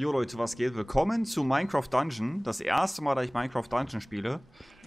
Jo Leute, was geht? Willkommen zu Minecraft Dungeon. Das erste Mal, da ich Minecraft Dungeon spiele.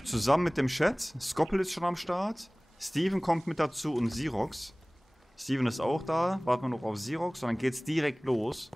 Zusammen mit dem Chat. Skoppel ist schon am Start. Steven kommt mit dazu und Sirox. Steven ist auch da. Warten wir noch auf Sirox und dann geht's direkt los.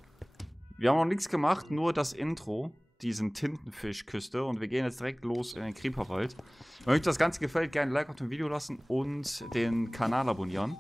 Wir haben noch nichts gemacht, nur das Intro. Diesen Tintenfischküste. Und wir gehen jetzt direkt los in den Creeperwald. Wenn euch das Ganze gefällt, gerne ein Like auf dem Video lassen und den Kanal abonnieren.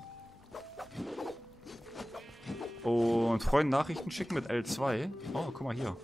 Und Freunden Nachrichten schicken mit L2. Oh, guck mal hier.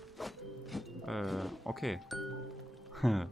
Äh, okay.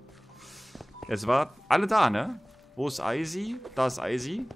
Jetzt war alle da, ne? Wo ist Icy? Da ist Icy.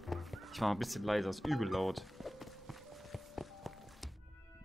Ich mal ein bisschen leiser, ist übel laut.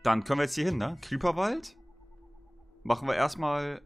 Dann können wir jetzt hier hin, ne? Creeperwald. Machen wir erstmal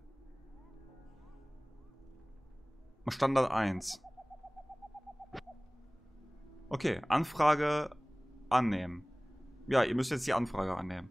Standard 1. Okay, Anfrage annehmen. Ja, ihr müsst jetzt die Anfrage annehmen.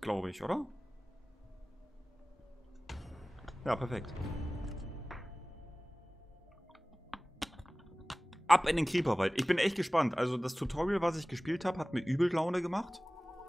Glaube ich, oder? Ja, perfekt. Ab in den Creeperwald. Ich bin echt gespannt. Also das Tutorial, was ich gespielt habe, hat mir übel Laune gemacht.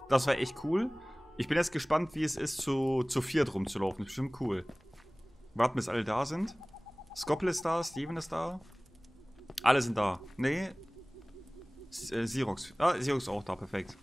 Das war echt cool. Ich bin jetzt gespannt, wie es ist, zu, zu viert rumzulaufen. Das ist bestimmt cool. Warten, bis alle da sind. Skoppel ist da, Steven ist da. Alle sind da. Nee. S äh, Sirox. Ah, Sirox ist auch da, perfekt.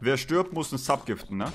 Wer stirbt, muss einen Sub giften, ne?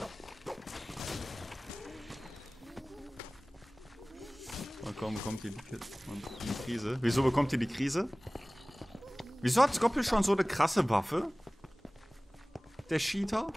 Warum bekommt ihr die, die Krise? Wieso bekommt ihr die Krise? Wieso hat Skoppel schon so eine krasse Waffe? Der Cheater?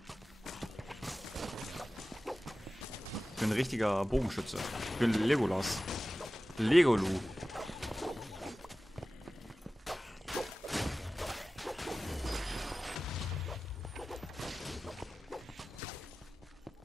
Ich bin ein richtiger Bogenschütze. Ich bin Legolas. Legolu.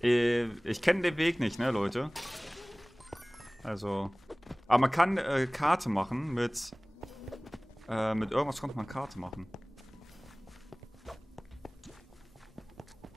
Äh, ich kenne den Weg nicht, ne, Leute? Also. Aber man kann äh, Karte machen mit. Äh, mit irgendwas konnte man Karte machen.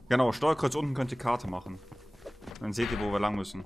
Genau, Steuerkreuz unten könnt ihr Karte machen. Dann seht ihr, wo wir lang müssen.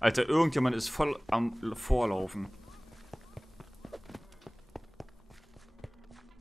Alter, irgendjemand ist voll am Vorlaufen.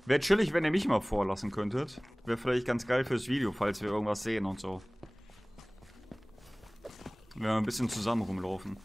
Wäre chillig, wenn ihr mich mal vorlassen könntet. Wäre vielleicht ganz geil fürs Video, falls wir irgendwas sehen und so. Wenn wir ein bisschen zusammen rumlaufen.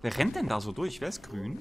Wer rennt denn da so durch? Wer ist grün?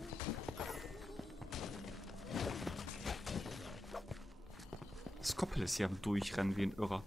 Skoppel ist hier am Durchrennen wie ein Irrer.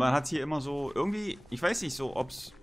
Man hat hier immer so, irgendwie, ich weiß nicht so, ob's,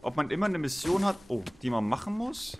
ob man immer eine Mission hat, oh, die man machen muss.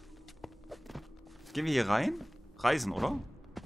Gehen wir hier rein? Reisen, oder?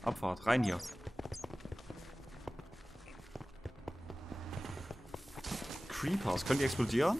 Abfahrt, rein hier. Creepers, können die explodieren?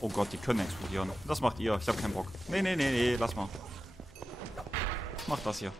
Oh Gott, die können explodieren. Das macht ihr, ich hab keinen Bock. Nee, nee, nee, nee, lass mal. Mach das hier.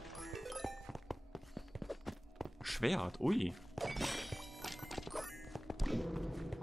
Schwert, ui.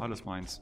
Alles meins.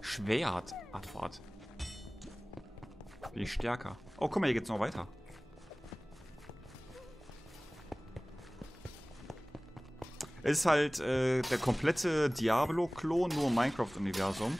Schwert. Abfahrt. Bin ich stärker. Oh, guck mal, hier geht's noch weiter. Es ist halt äh, der komplette Diablo-Klon, nur Minecraft-Universum.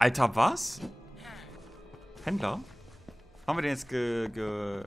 Alter, was? Händler? Haben wir den jetzt ge... ge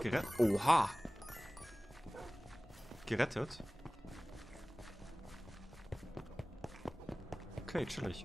gerettet? Oha! Gerettet? Okay, chillig.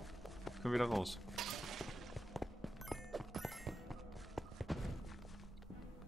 Können wir wieder raus.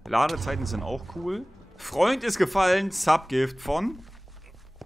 Ladezeiten sind auch cool. Freund ist gefallen. Subgift von...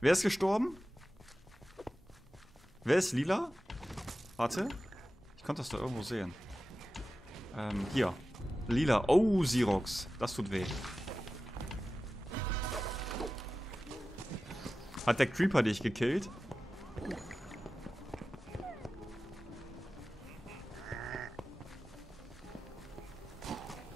Wer ist gestorben? Wer ist lila? Warte. Ich konnte das da irgendwo sehen. Ähm, hier. Lila. Oh, Sirox. Das tut weh. Hat der Creeper dich gekillt?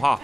Oha.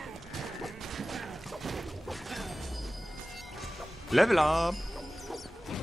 Level up.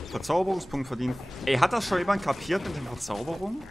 Verzauberungspunkt verdient. Ey, hat das schon jemand kapiert mit den Verzauberungen?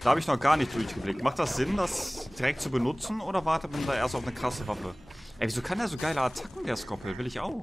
Da habe ich noch gar nicht durchgeblickt. Macht das Sinn, dass direkt zu benutzen oder wartet man da erst auf eine krasse Waffe? Ey, wieso kann der so geile Attacken, der Skoppel? Will ich auch.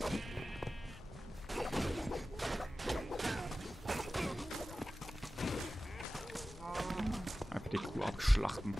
Einfach die Kuh abschlachten.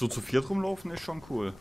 So zu viert rumlaufen ist schon cool.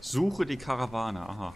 Suche die Karawane, aha.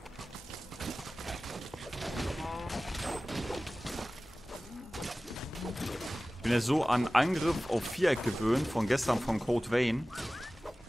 Bin ja so an Angriff auf Viereck gewöhnt von gestern von Code Vein.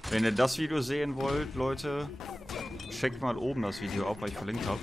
Wenn ihr das Video sehen wollt, Leute, checkt mal oben das Video ab, weil ich verlinkt habe.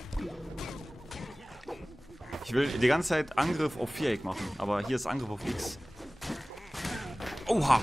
Ich will die ganze Zeit Angriff auf Viereck machen, aber hier ist Angriff auf X. Oha!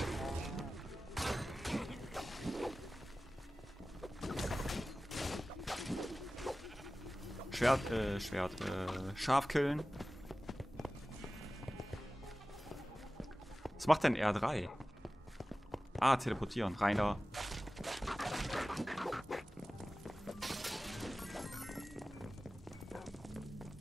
Schwert, äh, Schwert, äh, Schaf killen. Was macht denn R3? Ah, teleportieren. Rein da.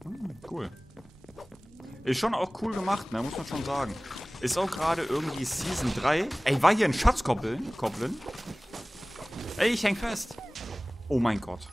Hm, cool. Ist schon auch cool gemacht, ne? Muss man schon sagen. Ist auch gerade irgendwie Season 3. Ey, war hier ein Schatzkoppeln? Koppeln? Ey, ich häng fest. Oh mein Gott.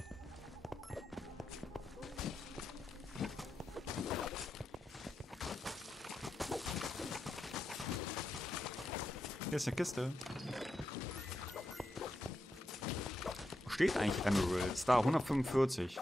Ist eine Kiste. Wo steht eigentlich Emeralds? Da, 145.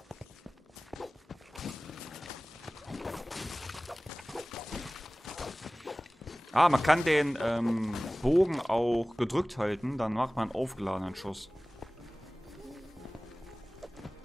Ah, man kann den ähm, Bogen auch gedrückt halten, dann macht man einen aufgeladenen Schuss.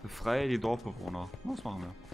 Befreie die Dorfbewohner. Was machen wir?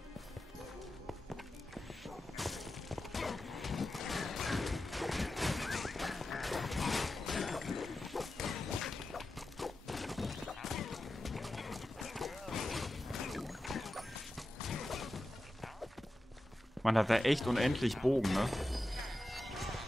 Man hat da echt unendlich Bogen, ne?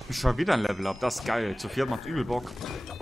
Schon wieder ein Level up, das ist geil. Zu viert macht übel Bock,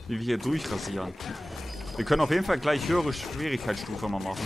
wie wir hier durchrasieren. Wir können auf jeden Fall gleich höhere Schwierigkeitsstufe mal machen.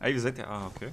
Ey, wie seid ihr? Ah, okay.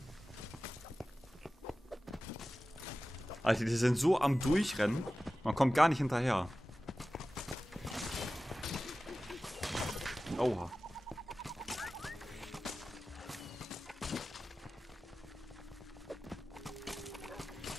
Alter, die sind so am Durchrennen. Man kommt gar nicht hinterher. Oha.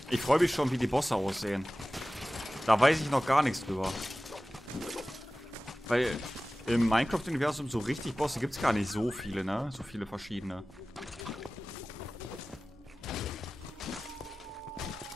Ich freue mich schon, wie die Bosse aussehen. Da weiß ich noch gar nichts drüber. Weil im Minecraft-Universum so richtig Bosse gibt es gar nicht so viele, ne? So viele verschiedene.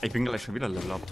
Ich bin gleich schon wieder Level up.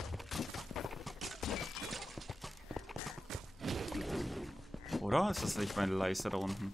Oder? Ist das nicht meine Leiste da unten?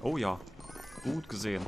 Oh ja. Gut gesehen.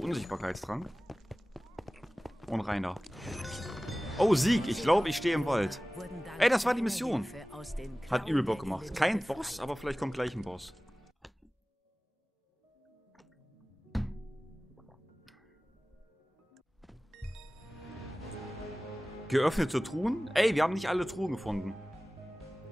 Unsichtbarkeitstrank. Und rein Oh, Sieg. Ich glaube, ich stehe im Wald. Ey, das war die Mission. Hat übel Bock gemacht. Kein Boss, aber vielleicht kommt gleich ein Boss. Geöffnete Truhen? Ey, wir haben nicht alle Truhen gefunden.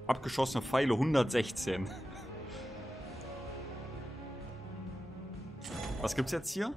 Abgeschossene Pfeile 116. Was gibt's jetzt hier?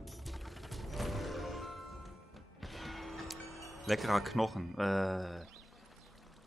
Leckerer Knochen. Äh,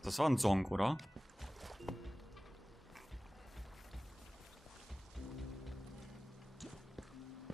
Das war ein Song, oder?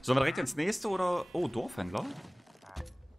Sollen wir direkt ins nächste oder... Oh, Dorfhändler.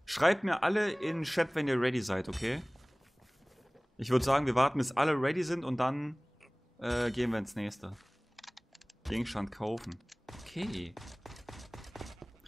Schreibt mir alle in Chat, wenn ihr ready seid, okay? Ich würde sagen, wir warten, bis alle ready sind und dann äh, gehen wir ins nächste. Gegenstand kaufen. Okay.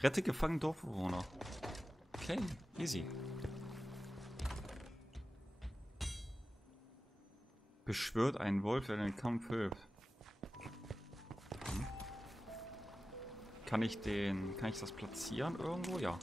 Rette gefangene Dorfbewohner. Okay, easy. Beschwört einen Wolf, der den Kampf hilft. Hm. Kann ich den... Kann ich das platzieren irgendwo? Ja.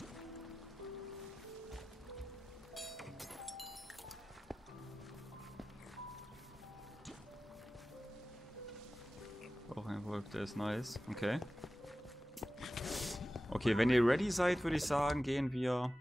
Auch ein Wolf, der ist nice. Okay. Okay, wenn ihr ready seid, würde ich sagen, gehen wir...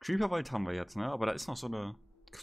Creeperwald haben wir jetzt, ne? Aber da ist noch so eine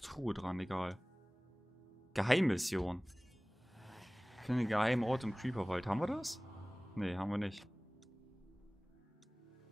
Truhe dran, egal. Geheimmission. Finde geheimen Ort im Creeperwald. Haben wir das? Ne, haben wir nicht.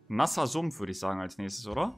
Nasser Sumpf, würde ich sagen, als nächstes, oder?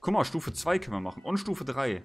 Guck mal, Stufe 2 können wir machen. Und Stufe 3.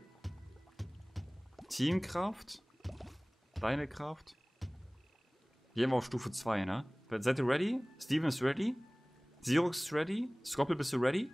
Teamkraft. Deine Kraft. Gehen wir auf Stufe 2, ne? Seid ihr ready? Steven ist ready? Xerox ist ready? Scoppel, bist du ready?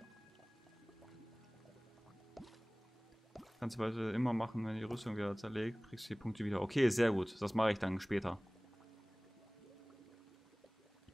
Kannst du weiter immer machen, wenn die Rüstung wieder zerlegt, kriegst du die Punkte wieder. Okay, sehr gut. Das mache ich dann später.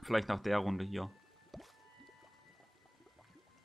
Vielleicht nach der Runde hier.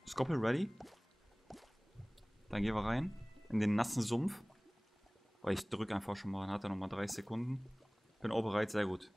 Scoppel ready? Dann gehen wir rein. In den nassen Sumpf. Oh, ich drücke einfach schon mal. Dann hat er nochmal 30 Sekunden. Bin auch bereit, sehr gut.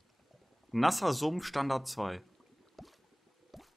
Nasser Sumpf Standard 2.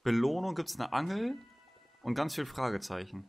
Belohnung gibt es eine Angel und ganz viel Fragezeichen.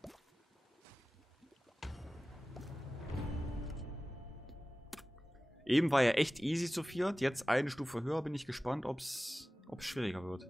Eben war ja echt easy zu viert, jetzt eine Stufe höher, bin ich gespannt, ob es schwieriger wird.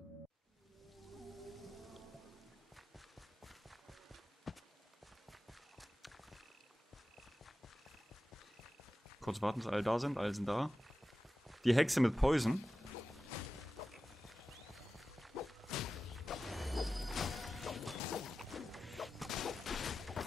Kurz warten, bis alle da sind, alle sind da. Die Hexe mit Poison.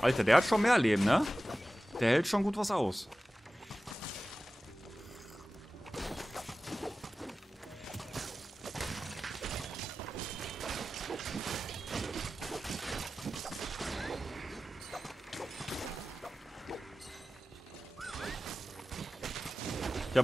Alter, der hat schon mehr Leben, ne? Der hält schon gut was aus.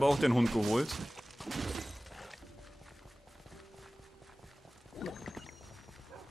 Habe auch den Hund geholt.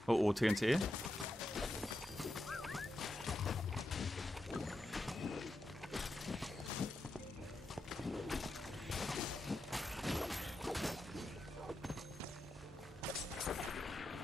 Oh, oh, TNT.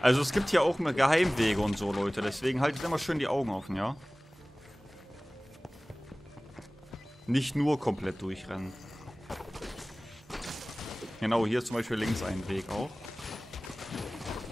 Also es gibt hier auch Geheimwege und so, Leute. Deswegen haltet immer schön die Augen offen, ja? Nicht nur komplett durchrennen. Genau, hier ist zum Beispiel links ein Weg auch.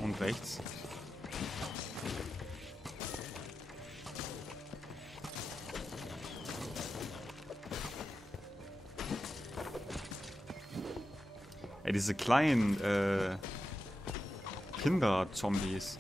Und rechts. Ey, diese kleinen, äh, Kinder-Zombies.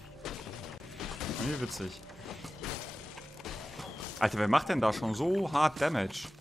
Wie witzig. Alter, wer macht denn da schon so hart Damage?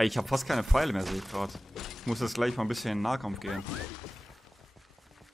Ey, ich habe fast keine Pfeile mehr, sehe ich gerade. Ich muss jetzt gleich mal ein bisschen in Nahkampf gehen.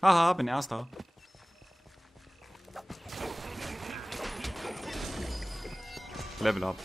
Haha, bin Erster. Level up.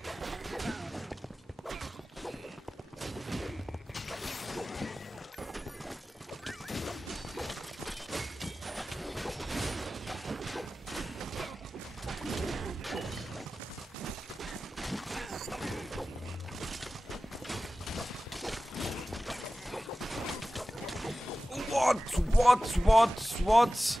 What? What? What?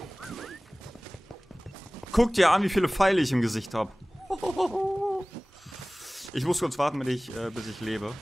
Guck dir an, wie viele Pfeile ich im Gesicht habe. Ich muss kurz warten, ich, äh, bis ich lebe.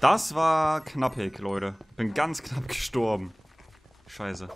Das war knappig, Leute. Bin ganz knapp gestorben. Scheiße.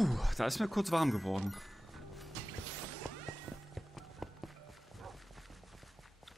Puh, da ist mir kurz warm geworden.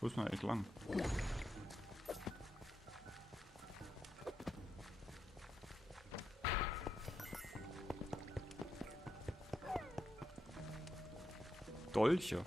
Wo ist man echt lang? Dolche.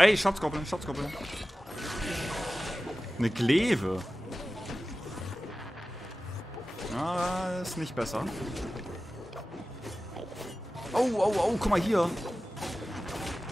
Ey, Schatzgoblin, Schatzgoblin. Eine Gleve. Ah, ist nicht besser. Oh, oh, oh, guck mal hier.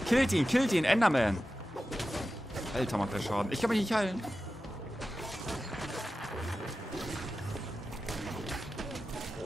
Killt ihn, killt ihn, Enderman. Alter, macht der Schaden. Ich kann mich nicht heilen.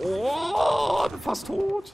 Oh, bin fast tot.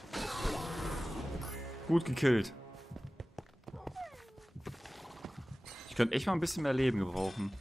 Gut gekillt. Ich könnte echt mal ein bisschen mehr Leben gebrauchen.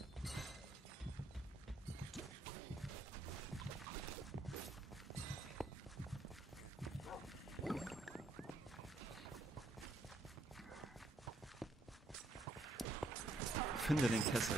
Finde den Kessel.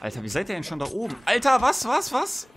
Alter, wie seid ihr denn schon da oben? Alter, was, was, was?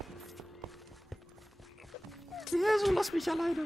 So lass mich alleine.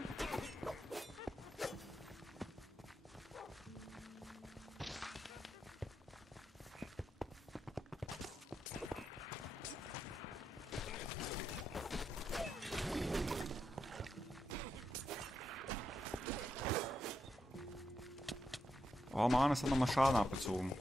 Oh Mann, es hat nochmal Schaden abgezogen.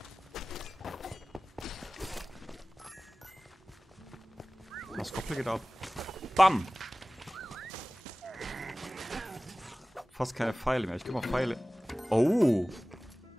Das Koppel geht ab. Bam! Fast keine Pfeile mehr. Ich gebe mal Pfeile. Oh!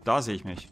Da sehe ich mich.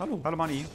Hallo. Hallo, Manni.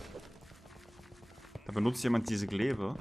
Benutzt jemand diese Glebe.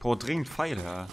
Boah, dringend Pfeile.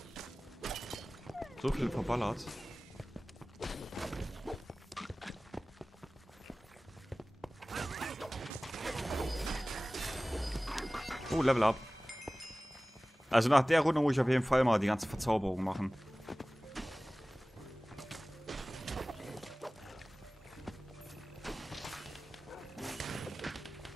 So viel verballert. Oh, Level up. Also nach der Runde muss ich auf jeden Fall mal die ganze Verzauberung machen.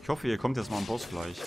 Ich hoffe, hier kommt jetzt mal ein Boss gleich.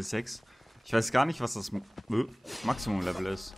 Level 6. Ich weiß gar nicht, was das Maximum-Level ist.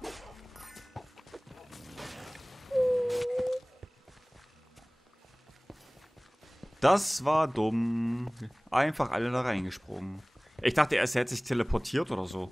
Das war dumm. Einfach alle da reingesprungen. Ich dachte erst, er hätte sich teleportiert oder so.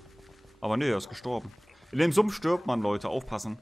Aber nee, er ist gestorben. In dem Sumpf stirbt man, Leute. Aufpassen.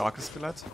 Starkes Skelett.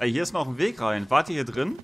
Ey, hier ist noch ein Weg rein. Wart ihr hier drin?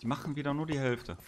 Die machen wieder nur die Hälfte.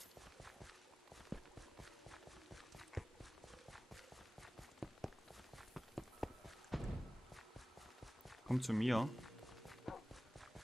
Komm zu mir.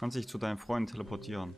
Kannst dich zu deinem Freund teleportieren.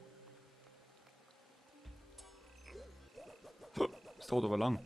Dauert aber lang.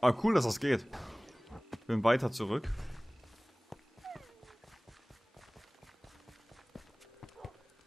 Ah, cool, dass das geht. Bin weiter zurück.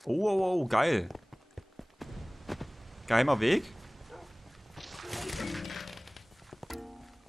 Oh, oh, oh, geil. Geheimer Weg.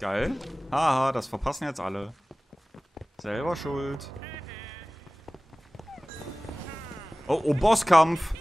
Geil. Haha, das verpassen jetzt alle. Selber schuld. Oh, oh, Bosskampf.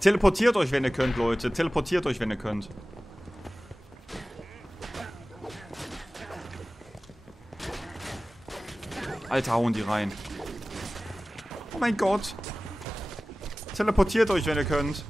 Teleportiert euch, wenn ihr könnt, Leute. Teleportiert euch, wenn ihr könnt. Alter, hauen die rein. Oh mein Gott. Teleportiert euch, wenn ihr könnt.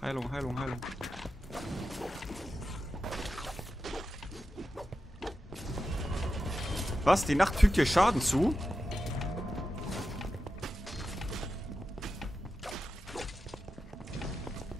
Heilung, Heilung, Heilung. Was? Die Nacht fügt dir Schaden zu?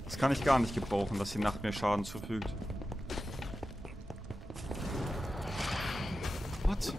Das kann ich gar nicht gebrauchen, dass die Nacht mir Schaden zufügt. What?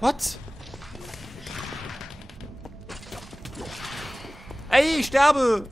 What? Ey, ich sterbe!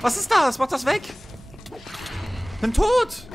Was ist das? Mach das weg! Bin tot!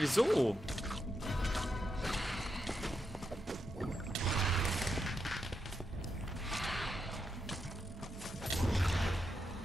Wieso?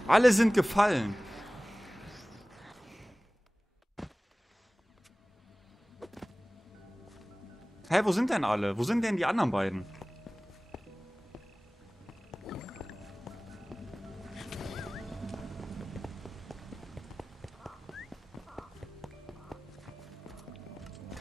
Alle sind gefallen. Hä, wo sind denn alle? Wo sind denn die anderen beiden?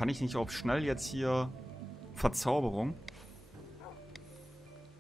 Kann ich nicht auf schnell jetzt hier Verzauberung?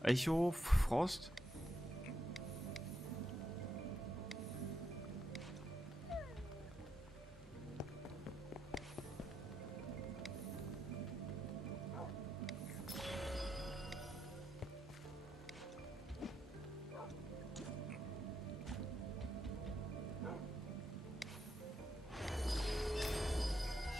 Echo, Frost?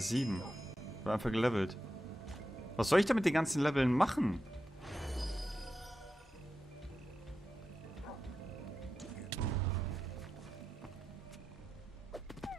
Level 7. War einfach gelevelt. Was soll ich da mit den ganzen Leveln machen?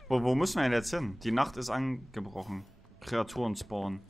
Wo, wo müssen wir denn jetzt hin? Die Nacht ist angebrochen. Kreaturen spawnen.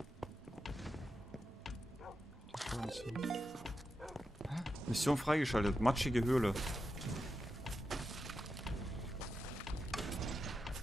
Mission freigeschaltet. Matschige Höhle.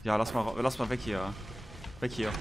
Ja, lass mal, lass mal weg hier. Weg hier.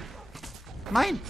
Nein!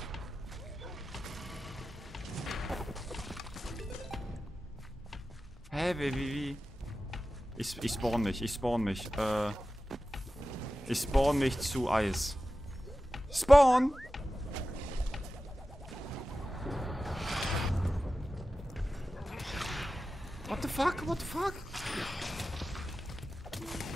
Hä, wie, wie, wie? Ich, ich spawn mich, ich spawn mich. Äh, ich spawn mich zu Eis. Spawn!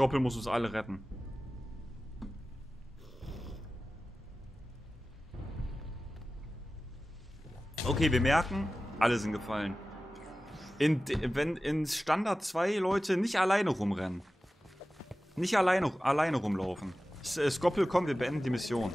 Skorpion muss uns alle retten. Okay, wir merken, alle sind gefallen. In, wenn in Standard zwei Leute nicht alleine rumrennen. Nicht alleine, alleine rumlaufen. Äh, Skoppel, komm, wir beenden die Mission.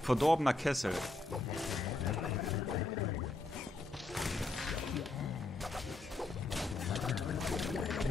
Verdorbener Kessel.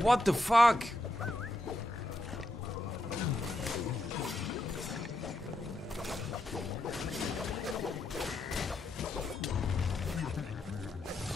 what the fuck?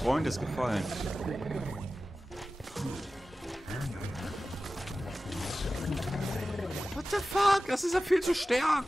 Freund ist gefallen. What the fuck? Das ist ja viel zu stark.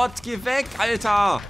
Gott, geh weg, Alter!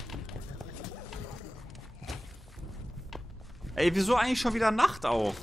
Ey, wieso eigentlich schon wieder Nacht auch?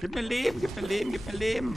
Gib mir Leben, gib mir Leben, gib mir Leben.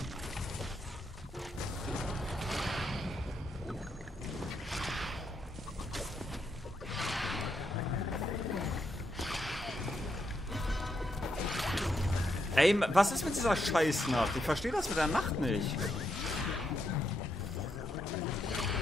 Ey, was ist mit dieser Scheißnacht? Ich verstehe das mit der Nacht nicht.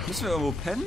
Müssen wir irgendwo pennen?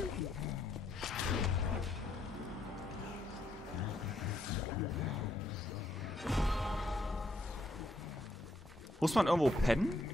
Muss man irgendwo pennen?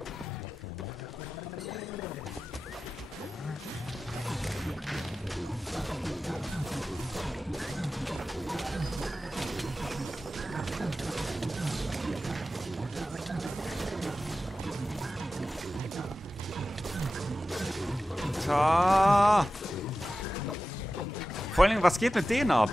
Geht mit denen ab?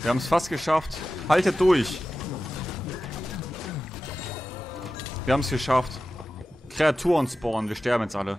Wir haben es fast geschafft. Haltet durch. Wir haben es geschafft. Kreaturen spawnen. Wir sterben jetzt alle.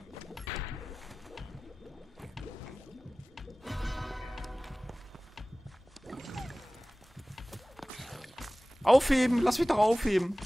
Aufheben! Lass mich doch aufheben!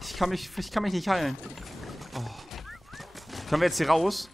Ich kann mich, ich kann mich nicht heilen. Oh. Können wir jetzt hier raus?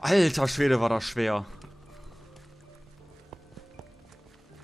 Alter Schwede war das schwer.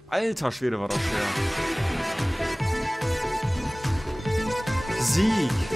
Alter Schwede war das schwer. Sieg.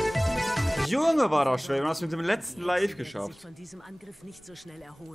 Junge, war das schwer. Wir haben das mit dem letzten Live geschafft.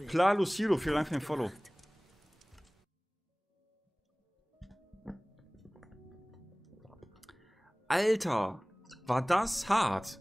Klar, Lucilo, vielen Dank für den Follow. Alter, war das hart.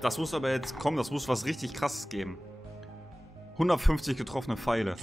Das muss aber jetzt kommen, das muss was richtig krasses geben. 150 getroffene Pfeile.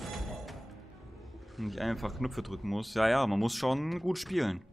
Und ich einfach Knöpfe drücken muss. Ja, ja, man muss schon gut spielen.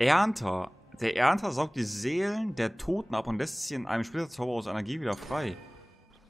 Ernter. Der Ernter saugt die Seelen der Toten ab und lässt sie in einem Splitterzauber aus Energie wieder frei.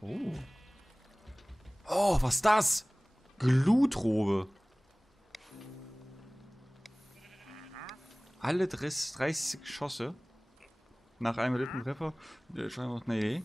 Oh. Oh, was ist das? Glutrobe. Alle 30 Geschosse nach einem erlittenen Treffer. Nee.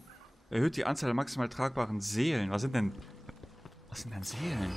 Erhöht die Anzahl der maximal tragbaren Seelen. Was sind denn. Was sind denn Seelen?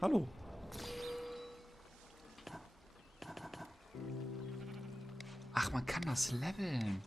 Hallo. Ach, man kann das leveln.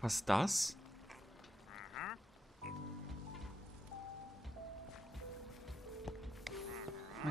Was ist das?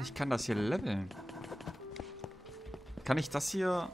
Ich kann das hier leveln. Kann ich das hier...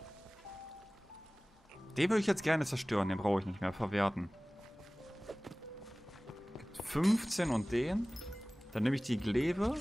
Den würde ich jetzt gerne zerstören. Den brauche ich nicht mehr. Verwerten. 15 und den. Dann nehme ich die Glebe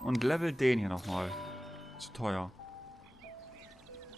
und level den hier nochmal. Zu teuer.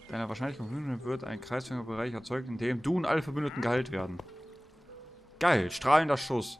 Deiner Wahrscheinlichkeit wird ein Kreisfingerbereich erzeugt, in dem du und alle Verbündeten geheilt werden. Geil, strahlender Schuss.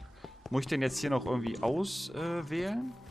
Muss ich den jetzt hier noch irgendwie auswählen? Äh,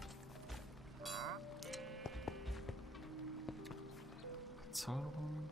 Verzauberung.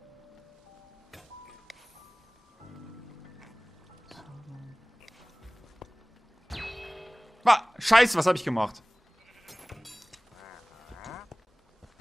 Ah, scheiße, was habe ich gemacht?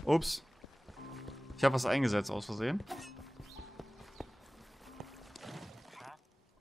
Ups. Ich habe was eingesetzt aus Versehen.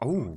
Oh.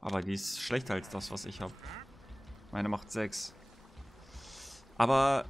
Aber die ist schlechter als das, was ich habe. Meine macht 6. Aber...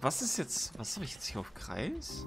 Was ist jetzt... Was habe ich jetzt hier auf Kreis?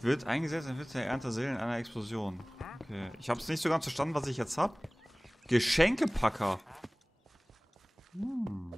Wird eingesetzt, dann wird der Ernte Seelen einer Explosion. Okay. Ich habe es nicht so ganz verstanden, was ich jetzt habe. Geschenkepacker. Hm.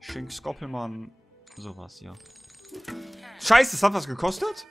Schenk Skoppelmann sowas hier. Scheiße, das hat was gekostet?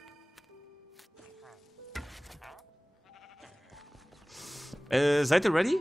Äh, seid ihr ready?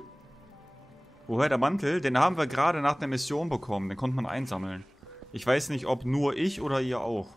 Woher der Mantel? Den haben wir gerade nach der Mission bekommen. Den konnte man einsammeln. Ich weiß nicht, ob nur ich oder ihr auch.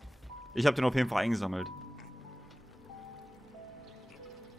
Ich habe den auf jeden Fall eingesammelt.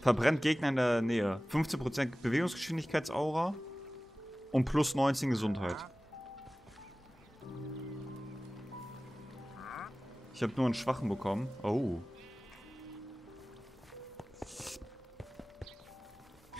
Verbrennt Gegner in der Nähe. 15% Bewegungsgeschwindigkeitsaura. Und plus 19 Gesundheit. Ich habe nur einen schwachen bekommen. Oh.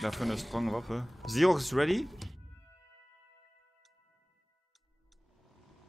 Dafür eine strong Waffe. Xerox ist ready.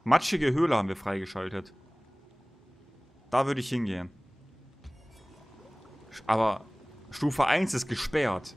Matschige Höhle haben wir freigeschaltet. Da würde ich hingehen. Aber Stufe 1 ist gesperrt.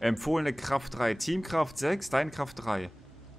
Empfohlene Kraft 3. Teamkraft 6, deine Kraft 3.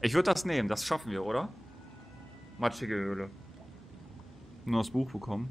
Ich würde das nehmen, das schaffen wir, oder? Matschige Höhle. Nur das Buch bekommen.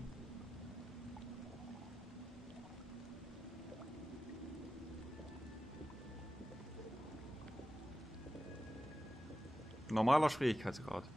Normaler Schwierigkeitsgrad.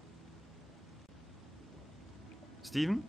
Steven?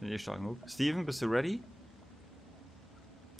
Bin eh stark genug. Steven, bist du ready?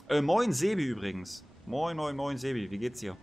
Äh, moin Sebi übrigens. Moin, moin, moin Sebi. Wie geht's dir?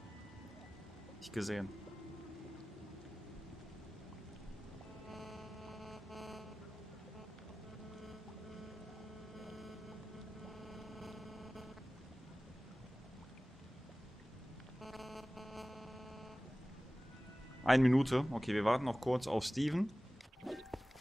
Ich gesehen. Eine Minute. Okay, wir warten noch kurz auf Steven.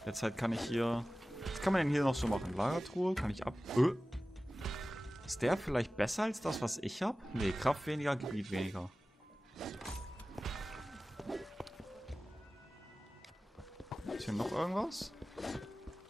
Derzeit kann ich hier... Was kann man denn hier noch so machen? Lagertruhe? Kann ich ab... Öh. Ist der vielleicht besser als das, was ich habe? Nee, Kraft weniger, Gebiet weniger. Ist hier noch irgendwas?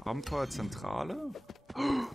Abenteuerzentrale?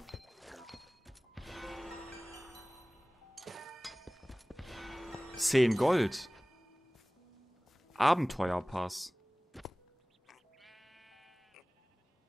Zehn Gold. Abenteuerpass.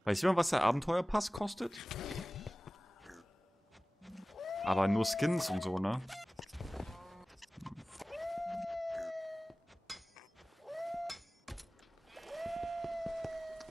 Weiß jemand, was der Abenteuerpass kostet? Aber nur Skins und so, ne?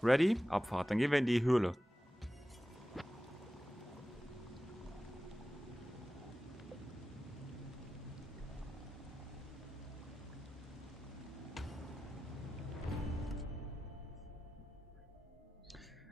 Ready? Abfahrt. Dann gehen wir in die Höhle.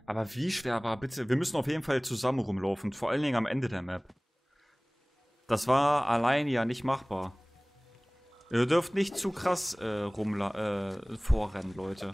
Aber wie schwer war bitte? Wir müssen auf jeden Fall zusammen rumlaufen. Vor allen Dingen am Ende der Map. Das war alleine ja nicht machbar. Ihr dürft nicht zu krass äh, rumla äh, vorrennen, Leute.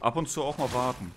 Ab und zu auch mal warten.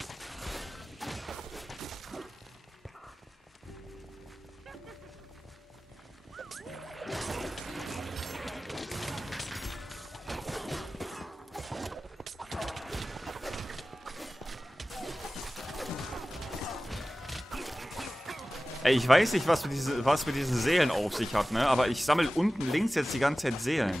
Ey, ich weiß nicht, was mit, diese, was mit diesen Seelen auf sich hat, ne? Aber ich sammle unten links jetzt die ganze Zeit Seelen.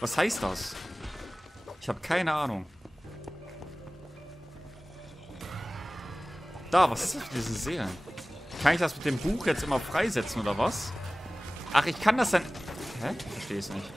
Was heißt das? Ich habe keine Ahnung. Da, was ist das mit diesen Seelen? Kann ich das mit dem Buch jetzt immer freisetzen, oder was? Ach, ich kann das dann... Hä? Ich verstehe es nicht.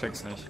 Check's nicht.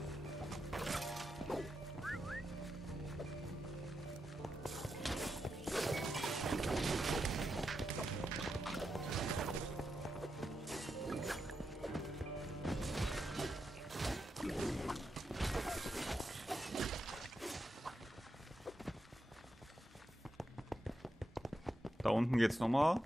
Geht's nochmal.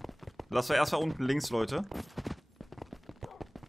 Lass wir erstmal unten links, Leute.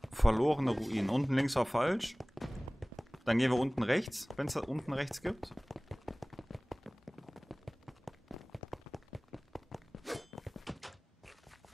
Verlorene Ruinen. Unten links war falsch. Dann gehen wir unten rechts, wenn es da unten rechts gibt.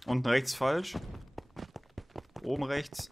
Unten rechts falsch. Oben rechts.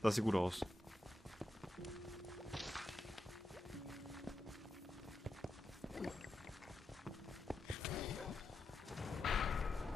Das sieht gut aus.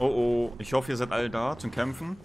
Oh oh, ich hoffe, ihr seid alle da zum Kämpfen.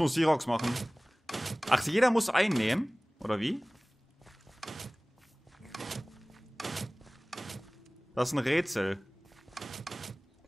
Muss Sirox machen. Ach, jeder muss einnehmen? Oder wie? Das ist ein Rätsel.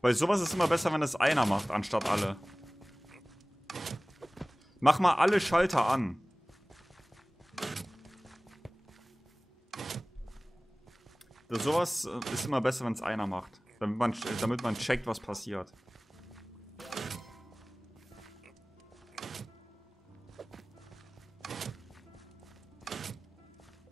Bei sowas ist immer besser, wenn es einer macht, anstatt alle. Mach mal alle Schalter an. Das sowas äh, ist immer besser, wenn es einer macht. Damit man, damit man checkt, was passiert.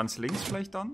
Ganz links vielleicht dann?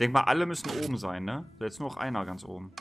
Denk mal, alle müssen oben sein, ne? Da ist nur noch einer ganz oben.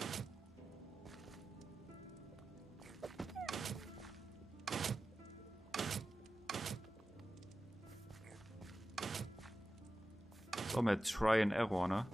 So, mit Try and Error, ne?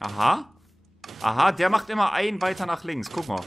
Aha. Aha, der macht immer einen weiter nach links. Guck mal.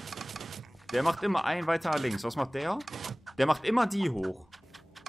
Der macht immer einen weiter nach links. Was macht der? Der macht immer die hoch.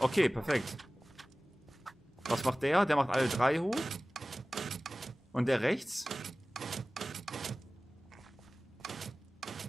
Okay, perfekt. Was macht der? Der macht alle drei hoch. Und der rechts?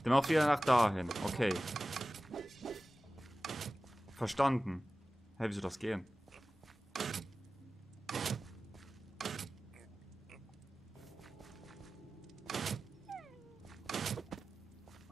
Der macht wieder nach dahin. Okay. Verstanden. Hä, hey, wie soll das gehen?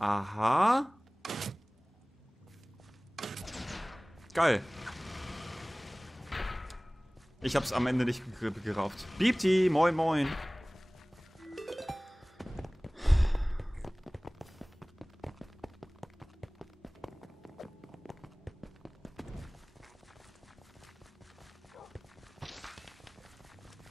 Aha. Geil. Ich hab's am Ende nicht gerauft. Biepti, moin moin.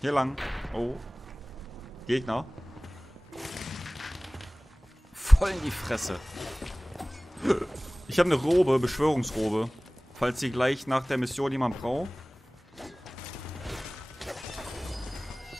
Hier lang. Oh. Gegner. Voll in die Fresse. Ich habe eine Robe, Beschwörungsrobe. Falls sie gleich nach der Mission jemand braucht.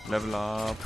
Level up.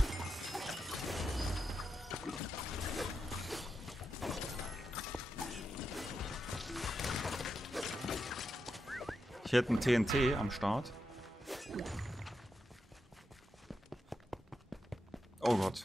Ich hätte ein TNT am Start. Oh Gott.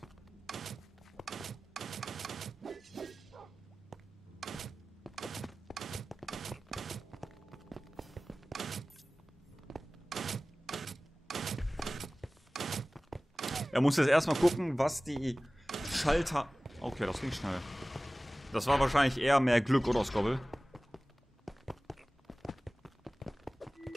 Er muss jetzt erstmal gucken, was die Schalter... Okay, das ging schnell. Das war wahrscheinlich eher mehr Glück, oder, Skobble?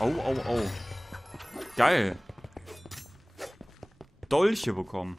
Oh, oh, oh. Geil. Dolche bekommen.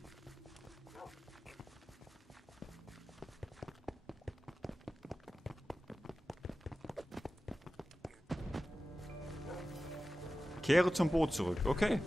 Kehre zum Boot zurück. Okay.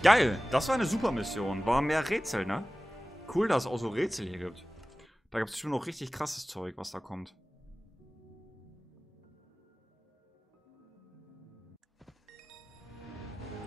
Geil. Das war eine super Mission. War mehr Rätsel, ne? Cool, dass es auch so Rätsel hier gibt. Da gibt es schon noch richtig krasses Zeug, was da kommt.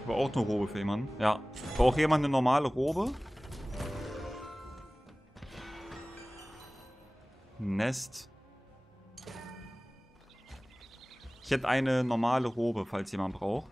Aber auch eine Robe für jemanden. Ja. Braucht jemand eine normale Robe? Nest. Ich hätte eine normale Robe, falls jemand braucht.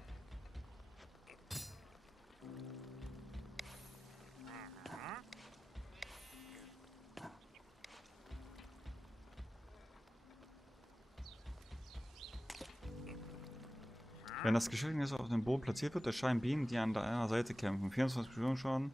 Wenn das Geschütz auf dem Boden platziert wird, erscheinen Bienen, die an der einer Seite kämpfen. 24 Minuten schon.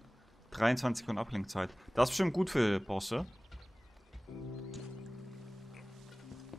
23 Sekunden Ablenkzeit. Das ist bestimmt gut für Bosse.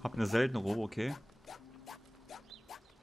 Hab eine seltene Robe, okay.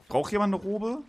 Braucht jemand eine Robe?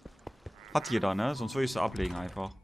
Hat jeder, ne? Sonst würde ich sie ablegen einfach.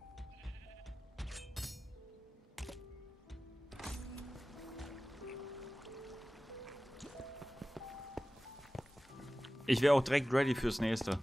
Ich wäre auch direkt ready fürs nächste.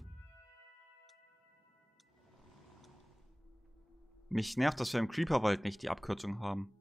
Mich nervt, dass wir im Creeperwald nicht die Abkürzung haben.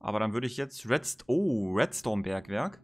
Aber dann würde ich jetzt Redst oh, Redstone Bergwerk.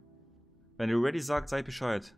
Wenn du ready sagt, sei Bescheid.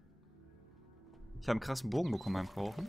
Ich habe einen krassen Bogen bekommen beim Kaufen.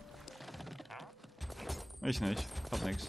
Ich nicht. Hab nix.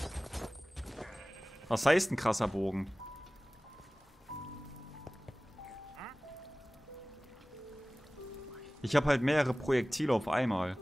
Was heißt ein krasser Bogen? Ich habe halt mehrere Projektile auf einmal.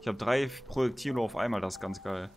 Ich habe drei Projektile auf einmal, das ist ganz geil.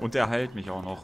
Und er heilt mich auch noch.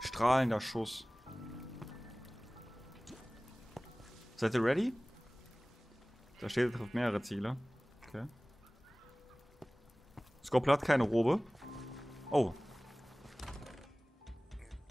Strahlender Schuss. Seid ihr ready? Da steht, er trifft mehrere Ziele. Okay. Skoppel hat keine Robe. Oh.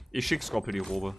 Ich schick Skoppel die Robe.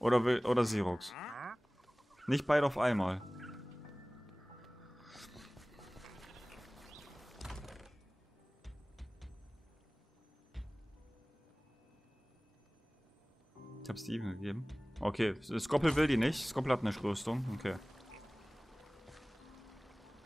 Oder, will, oder Sirox. Nicht beide auf einmal. Ich habe Steven gegeben. Okay, Skoppel will die nicht. Skoppel hat eine Rüstung. Okay.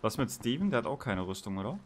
Was mit Steven? Der hat auch keine Rüstung, oder?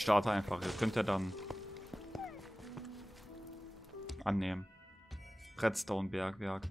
Ich starte einfach. Ihr könnt ja dann annehmen. Redstone-Bergwerk.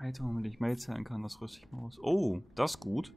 Item, womit ich Mail zählen kann, das rüste ich mal aus. Oh, das ist gut.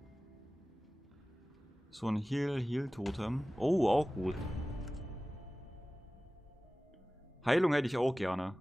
So ein Heal, Heal-Totem. Oh, auch gut. Heilung hätte ich auch gerne.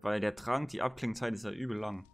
Weil der Trank, die Abklingzeit ist ja übel lang.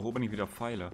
Brauche nicht wieder Pfeile.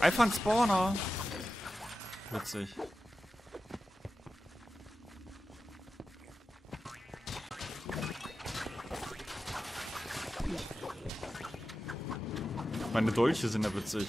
Einfach ein Spawner. Witzig. Meine Dolche sind ja witzig.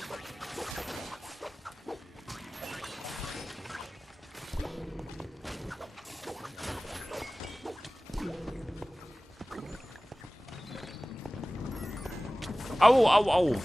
Au, au, au.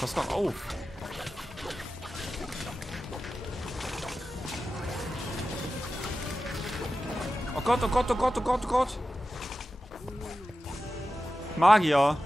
Pass doch auf. Oh Gott, oh Gott, oh Gott, oh Gott, oh Gott. Magier.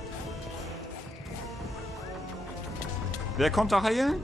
Wer kommt da heilen?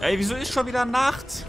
Ey, wieso ist schon wieder Nacht?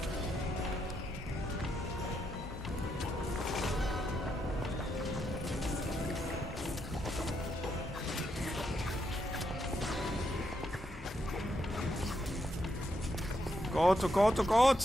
Gott, oh Gott, oh Gott.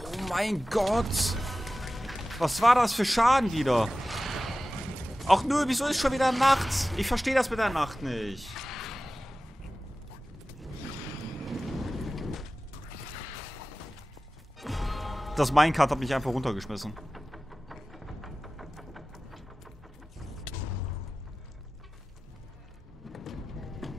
Oh mein Gott. Was war das für Schaden wieder? Ach nö, wieso ist schon wieder Nacht? Ich verstehe das mit der Nacht nicht. Das Minecart hat mich einfach runtergeschmissen.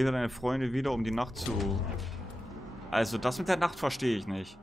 Lege deine Freunde wieder, um die Nacht zu... Also das mit der Nacht verstehe ich nicht.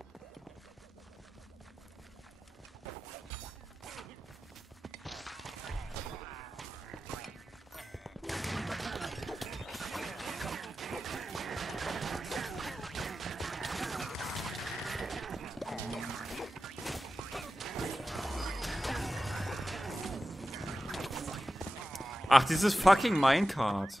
Ach, dieses fucking Minecart.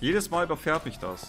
Jedes Mal überfährt mich das.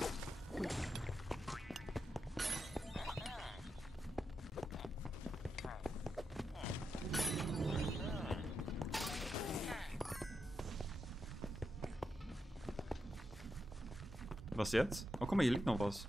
Was jetzt? Oh, guck mal, hier liegt noch was.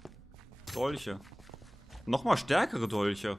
Dolche. Nochmal stärkere Dolche.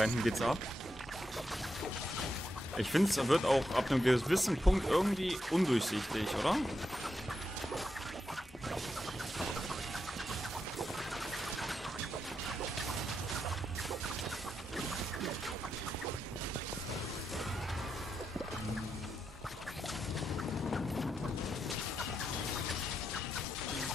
Da hinten geht's ab. Ich finde, es wird auch ab einem gewissen Punkt irgendwie undurchsichtig, oder?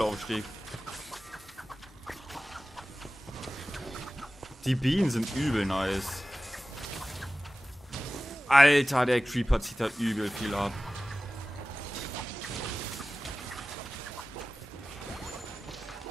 Levelaufstieg. Die Bienen sind übel nice. Alter, der Creeper zieht da übel viel ab.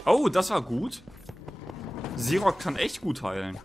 Oh, das war gut. Sirok kann echt gut heilen.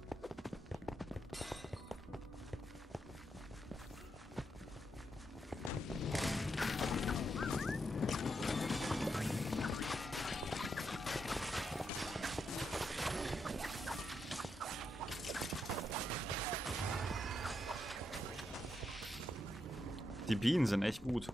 Sind echt gut.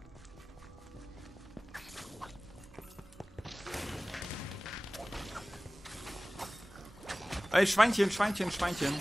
Ey, Schweinchen, Schweinchen, Schweinchen.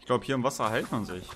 Ich glaube, hier im Wasser hält man sich.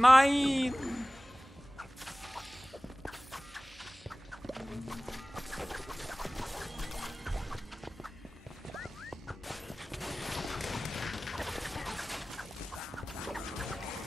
Nein!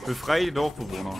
Befreie die Dorfbewohner.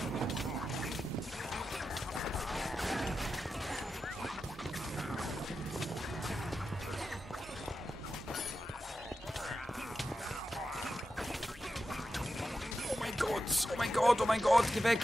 Geh weg.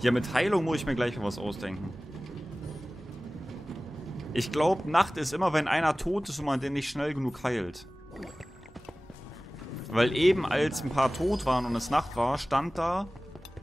Ja, mit Heilung muss ich mir gleich was ausdenken. Ich glaube, Nacht ist immer, wenn einer tot ist und man den nicht schnell genug heilt. Weil eben, als ein paar tot waren und es Nacht war, stand da,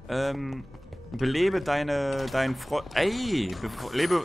ähm, belebe deine, dein Freund, ey, belebe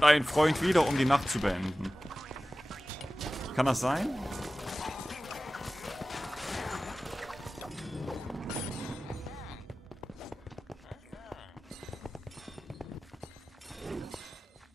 deinen Freund wieder, um die Nacht zu beenden. Kann das sein?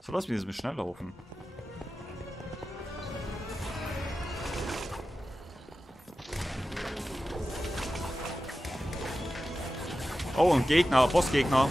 So, lass mich jetzt mit schnell laufen. Oh, ein Gegner, Bossgegner.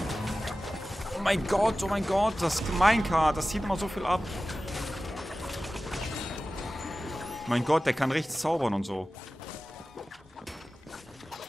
Oh mein Gott, oh mein Gott, das Minecart, das zieht immer so viel ab. Mein Gott, der kann rechts zaubern und so.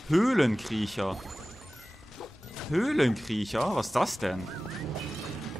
Höhlenkriecher. Höhlenkriecher? Was ist das denn?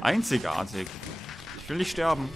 Einzigartig. Ich will nicht sterben.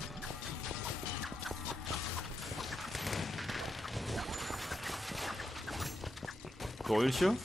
Dolche.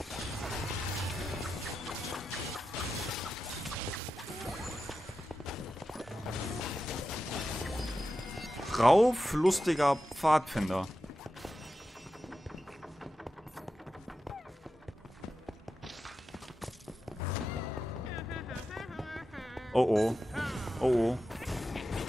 Rauf, lustiger Pfadfinder. Oh oh. Oh oh.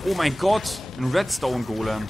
Oh mein Gott, ein Redstone Golem.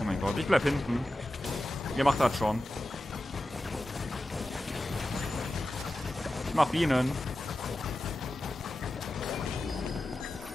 Oh mein Gott, ich bleib hinten. Ihr macht das schon. Ich mach Bienen.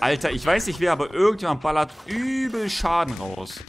Alter, ich weiß nicht wer, aber irgendjemand ballert übel Schaden raus.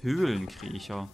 Höhlenkriecher.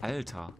Alter.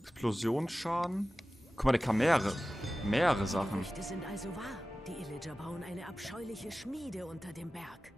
Explosionsschaden. Guck mal, der kann mehrere, mehrere Sachen. Gerüchte sind also wahr. Die Illager bauen eine abscheuliche Schmiede unter dem Berg.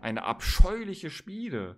Eine abscheuliche Schmiede.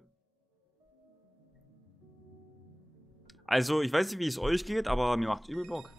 Also, ich weiß nicht, wie es euch geht, aber mir macht übel Bock.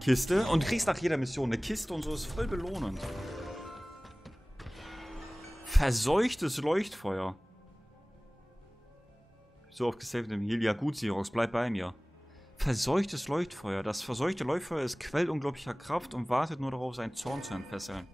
Kiste. Und du kriegst nach jeder Mission eine Kiste und so ist voll belohnend. Verseuchtes Leuchtfeuer. So oft gesaved im Heal. Ja gut, Sirox, bleib bei mir. Verseuchtes Leuchtfeuer. Das verseuchte Leuchtfeuer ist Quell unglaublicher Kraft und wartet nur darauf, seinen Zorn zu entfesseln.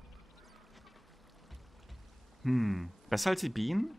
Hm. Besser als die Bienen?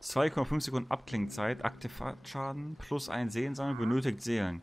2,5 Sekunden Abklingzeit, Artefaktschaden plus ein Seelensammeln benötigt Seelen.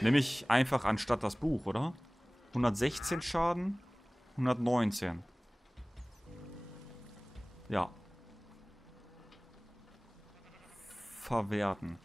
Nämlich einfach anstatt das Buch, oder? 116 Schaden, 119. Ja. Verwerten.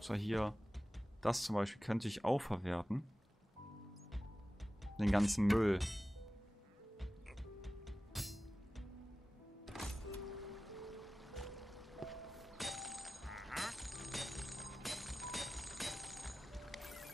So, hier. Das zum Beispiel könnte ich auch verwerten. Den ganzen Müll.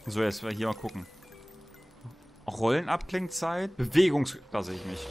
So, jetzt wir hier mal gucken. Rollenabklingzeit, Bewegungs... Da sehe ich mich.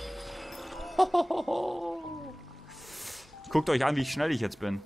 Guckt euch an, wie schnell ich jetzt bin.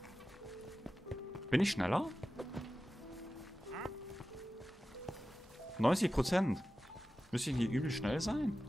Bin ich schneller? 90 Prozent. Müsste ich hier übel schnell sein?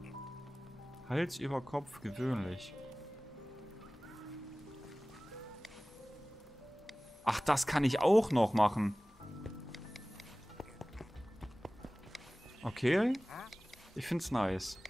Hals über Kopf, gewöhnlich. Ach, das kann ich auch noch machen. Okay. Ich find's nice.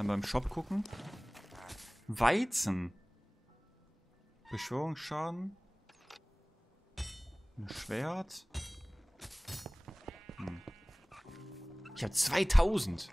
Äh, beim Shop gucken. Weizen. Beschwörungsschaden. Ein Schwert. Hm. Ich habe 2000.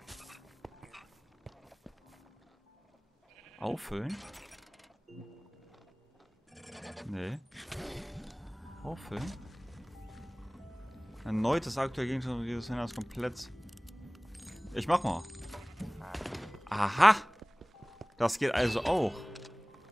Auffüllen? Nee. Auffüllen? Erneutes aktuelle Gegenstand dieses Händlers komplett. Ich mach mal. Aha! Das geht also auch.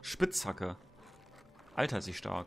Spitzhacke. Alter, ist sie stark.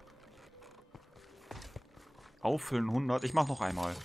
Auffüllen 100. Ich mach noch einmal.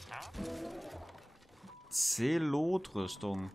Zelotrüstung.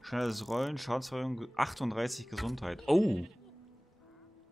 Schnelles Rollen, Schadensverringerung, 38 Gesundheit. Oh!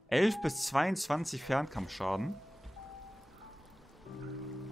11 bis 22 Fernkampfschaden.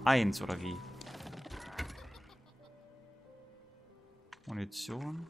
Eins, oder wie? Munition.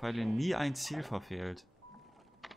Pfeile nie ein Ziel verfehlt.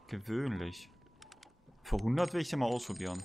Gewöhnlich. Für 100 will ich den mal ausprobieren.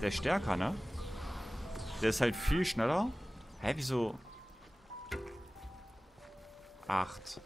Der ist stärker, ne? Der ist halt viel schneller. Hä, wieso? Acht.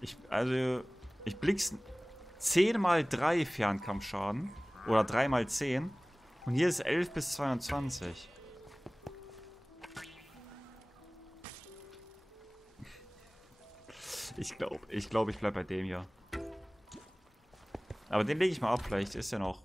Ich, also, ich blick's 10 mal 3 Fernkampfschaden. Oder 3 mal 10. Und hier ist 11 bis 22. Ich glaube, ich glaube, ich bleib bei dem hier. Aber den lege ich mal ab, vielleicht ist er noch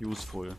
useful.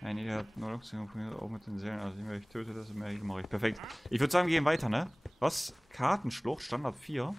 Nein, der hat nur funktioniert auch mit den Seelen. Also ich töte das, mehr mache ich. Perfekt. Ich würde sagen, wir gehen weiter, ne? Was? Kartenschlucht, Standard 4.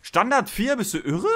Standard 4? Bist du irre?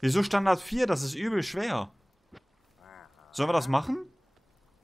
Wieso Standard 4? Das ist übel schwer. Sollen wir das machen?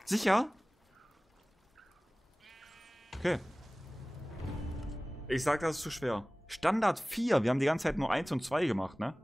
Sicher? Okay. Ich sag, das ist zu schwer. Standard 4. Wir haben die ganze Zeit nur 1 und 2 gemacht, ne?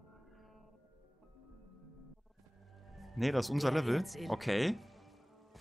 Nee, das ist unser Level. Okay.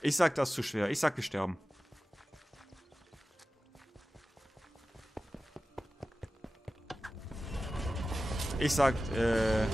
Ich sag, das ist zu schwer. Ich sag, wir sterben. Ich sag, äh...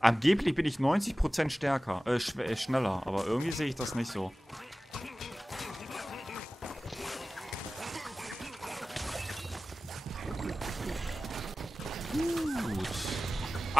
Angeblich bin ich 90% stärker, äh, äh, schneller, aber irgendwie sehe ich das nicht so.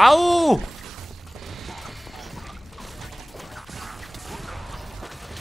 Au!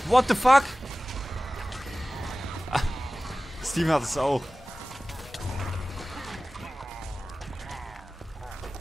What the fuck? Ah, Steven hat es auch.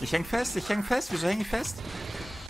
Ich häng fest, ich häng fest. Wieso häng ich fest?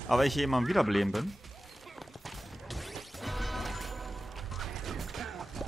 Aber ich hier immer am Wiederbeleben bin.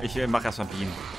Ich äh, mach erstmal Bienen.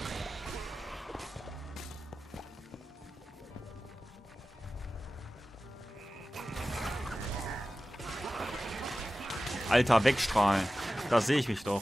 Alter, wegstrahlen. Da sehe ich mich doch.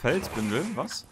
Felsbündel, was?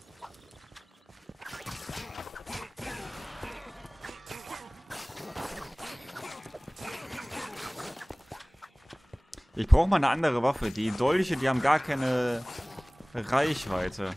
Ich brauche mal eine andere Waffe. Die Dolche, die haben gar keine Reichweite.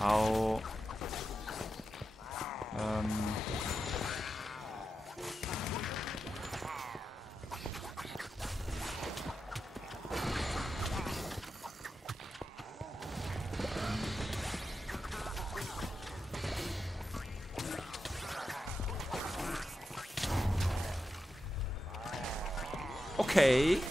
Au.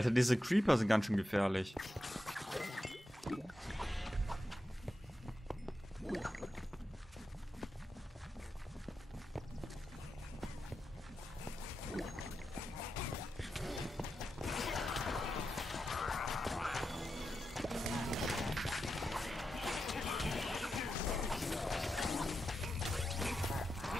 Alter, diese Creeper sind ganz schön gefährlich.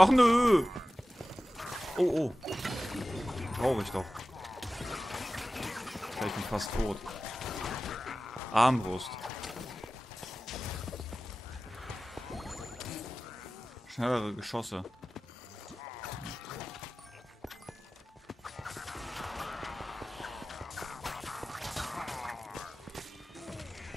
Ach nö! Oh, oh. Brauche ich doch. Ich bin fast tot. Armbrust. Schnellere Geschosse.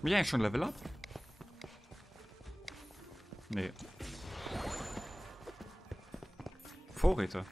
Bin ich eigentlich schon Level Up? Vorräte.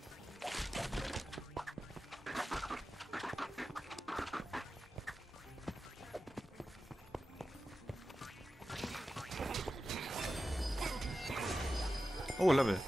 Oh, Level.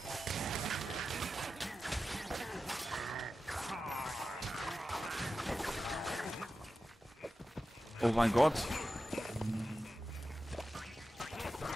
Oh mein Gott.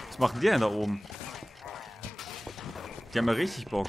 Was machen die denn da oben? Die haben ja richtig Bock.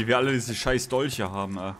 Wie wir alle diese scheiß Dolche haben, äh.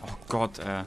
Oh Gott, äh.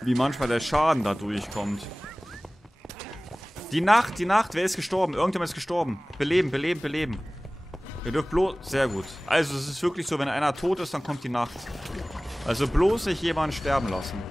Wie manchmal der Schaden da durchkommt. Die Nacht, die Nacht, wer ist gestorben? Irgendjemand ist gestorben. Beleben, beleben, beleben. Ihr dürft bloß... Sehr gut. Also es ist wirklich so, wenn einer tot ist, dann kommt die Nacht. Also bloß nicht jemanden sterben lassen.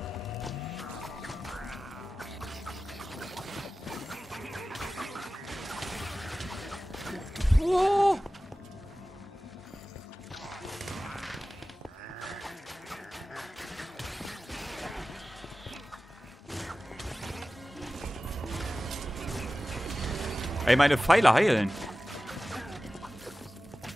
Ey, meine Pfeile heilen.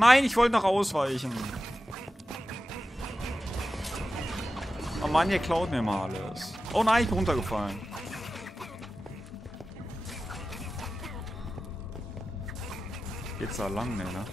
Nein, ich wollte noch ausweichen. Oh Mann, ihr klaut mir mal alles. Oh nein, ich bin runtergefallen. Geht's da lang, ne, ne?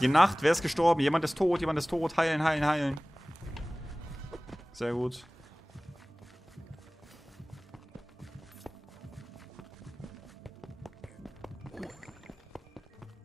Die Nacht, wer ist gestorben? Jemand ist tot, jemand ist tot. Heilen, heilen, heilen. Sehr gut.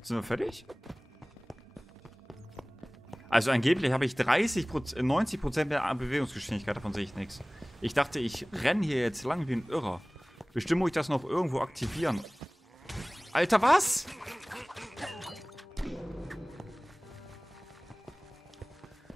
Sind wir fertig? Also angeblich habe ich 30 90% mehr Bewegungsgeschwindigkeit, davon sehe ich nichts. Ich dachte, ich renne hier jetzt lang wie ein Irrer. Bestimmt muss ich das noch irgendwo aktivieren. Alter, was?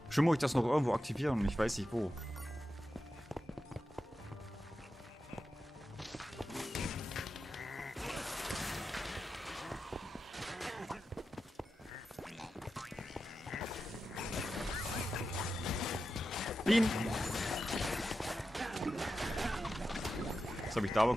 Bestimmt muss ich das noch irgendwo aktivieren und ich weiß nicht wo.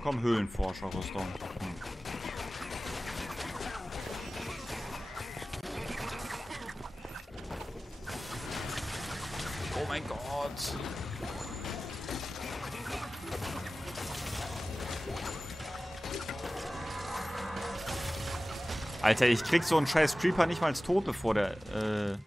Bekommen? Höhlenforscher-Rüstung. Hm. Oh mein Gott. Alter, ich krieg so einen scheiß Creeper nicht mal als tot, bevor der, äh,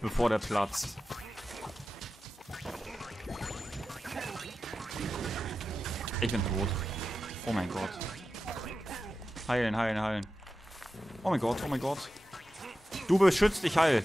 bevor der platzt. Ich bin tot. Oh mein Gott. Heilen, heilen, heilen. Oh mein Gott, oh mein Gott. Du beschützt dich heil.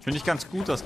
Finde ich ganz gut, das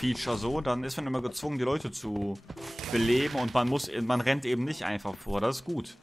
Feature so. Dann ist man immer gezwungen, die Leute zu beleben und man muss, man rennt eben nicht einfach vor. Das ist gut.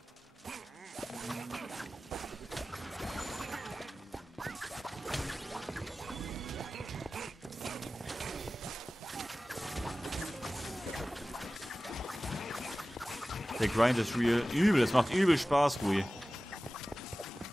Der Grind ist real. Übel, es macht übel Spaß, Rui.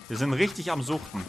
Wir sind richtig am Suchten.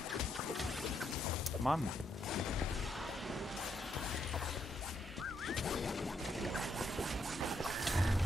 Mann.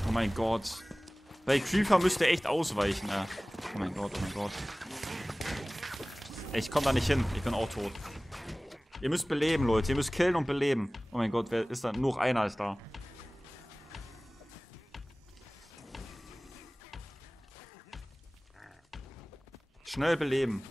Oh mein Gott. Bei Creeper müsste echt ausweichen, äh. Oh mein Gott, oh mein Gott. Ich komme da nicht hin. Ich bin auch tot. Ihr müsst beleben, Leute. Ihr müsst killen und beleben. Oh mein Gott, wer ist da? Nur einer ist da. Schnell beleben.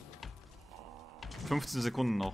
15 Sekunden noch.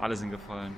Alle sind gefallen.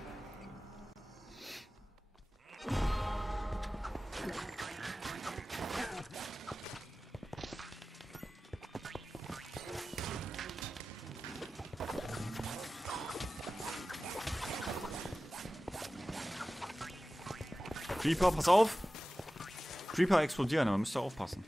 Creeper, pass auf! Creeper explodieren, aber müsst ihr aufpassen.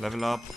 Level up.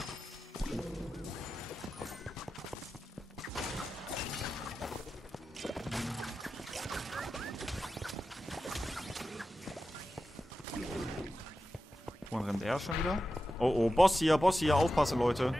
Er schon wieder? Oh, oh, Boss hier, Boss hier, aufpassen, Leute.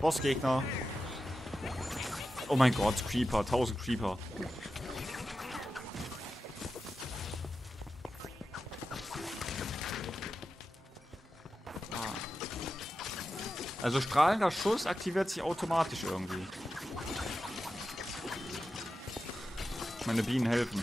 Bossgegner. Oh mein Gott, Creeper, 1000 Creeper. Ah. Also strahlender Schuss aktiviert sich automatisch irgendwie. Meine Bienen helfen.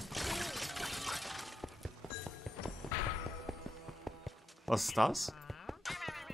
Was ist das?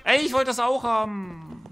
Ey, ich wollte das auch haben.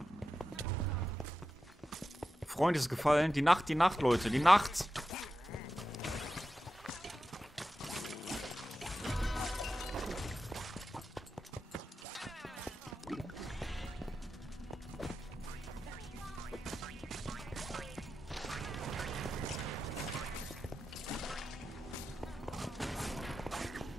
Freund ist gefallen. Die Nacht, die Nacht, Leute. Die Nacht.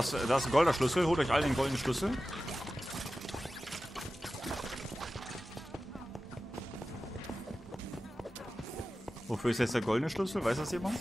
Das, das ist ein goldener Schlüssel. Holt euch alle den goldenen Schlüssel. Wofür ist jetzt der goldene Schlüssel? Weiß das jemand?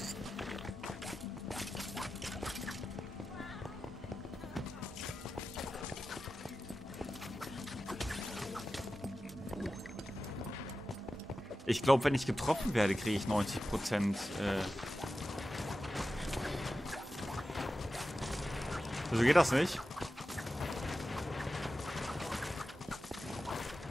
Ich glaube, wenn ich getroffen werde, kriege ich 90%. Äh Wieso geht das nicht?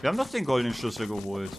Wir haben doch den goldenen Schlüssel geholt.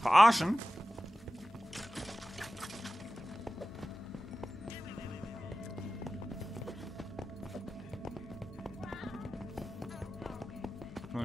Verarschen?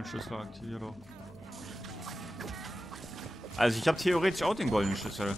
Schlüssel aktiviere. Also ich habe theoretisch auch den goldenen Schlüssel.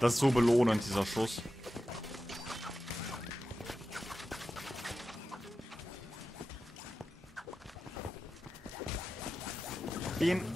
Das ist so belohnend, dieser Schuss. Den.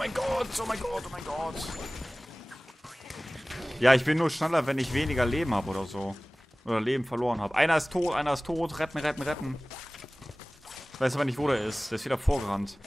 Mein Gott, oh mein Gott, oh mein Gott. Ja, ich bin nur schneller, wenn ich weniger Leben habe oder so. Oder Leben verloren habe. Einer ist tot, einer ist tot. Retten, retten, retten. Ich weiß aber nicht, wo der ist. Der ist wieder vorgerannt.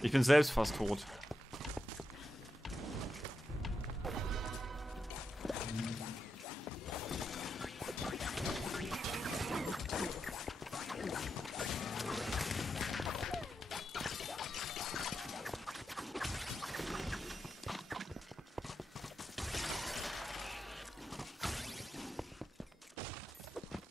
Ich bin selbst fast tot.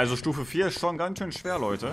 Also Stufe 4 ist schon ganz schön schwer, Leute.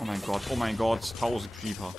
Oh mein Gott, oh mein Gott, 1000 Creeper.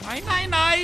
Nein, nein, nein!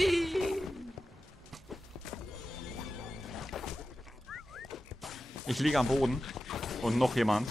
Ich liege am Boden. Und noch jemand.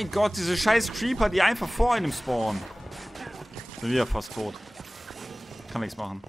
Mein Gott, diese scheiß Creeper, die einfach vor einem spawnen. Sind wieder fast tot. Kann nichts machen.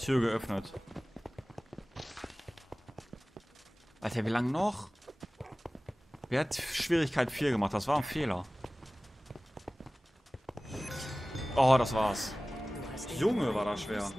Tür geöffnet. Alter, wie lange noch? Wer hat Schwierigkeit 4 gemacht? Das war ein Fehler. Oh, das war's. Junge, war das schwer.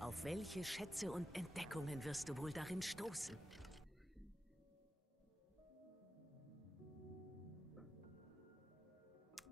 Auf welche Schätze und Entdeckungen wirst du wohl darin stoßen?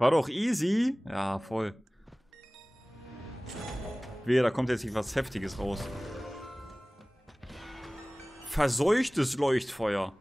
War doch easy. Ja, voll. Wehe, da kommt jetzt was Heftiges raus. Verseuchtes Leuchtfeuer.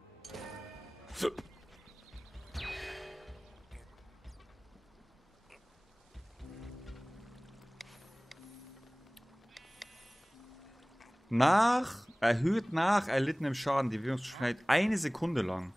Nach, erhöht nach erlittenem Schaden die Wirkungsgeschwindigkeit eine Sekunde lang.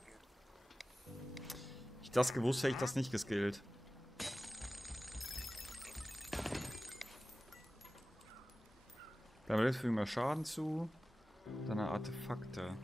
Ich das gewusst, hätte ich das nicht geskillt. Damit fügen wir Schaden zu. Dann Artefakte.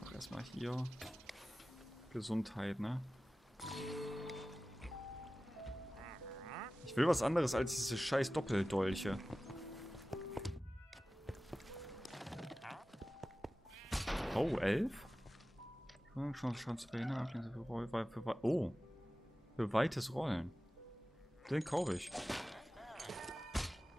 Mach erstmal hier. Gesundheit, ne? Ich will was anderes als diese scheiß Doppeldolche. Oh, elf? Chance, Chance zu verhindern. Ablehnung Für, Roll- für, für, oh. Für weites Rollen. Den kaufe ich.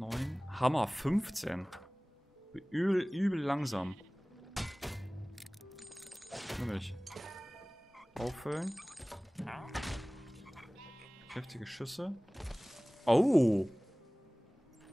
9. Hammer 15. Übel, übel langsam. Nimm ich. Auffüllen. Heftige Schüsse. Oh!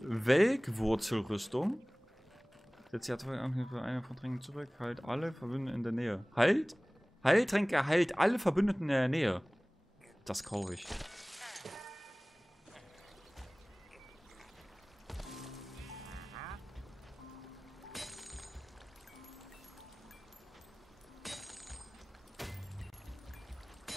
Welkwurzelrüstung. Setzt die Attacke für eine Verdrängung zurück. Halt alle Verbündeten in der Nähe. Halt? Heiltränke halt alle Verbündeten in der Nähe. Das kaufe ich.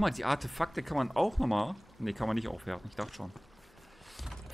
Guck mal, die Artefakte kann man auch nochmal... Ne, kann man nicht aufwerten. Ich dachte schon.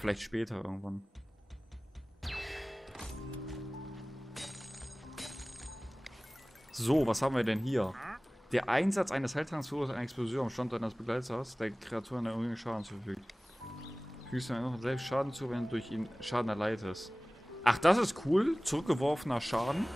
Vielleicht später irgendwann. So, was haben wir denn hier? Der Einsatz eines Heiltranks verursacht eine Explosion am Standort eines Begleiters, der Kreatur eine Umgebung Schaden zufügt. Fügst du einfach selbst Schaden zu, wenn du durch ihn Schaden erleidest. Ach, das ist cool. Zurückgeworfener Schaden.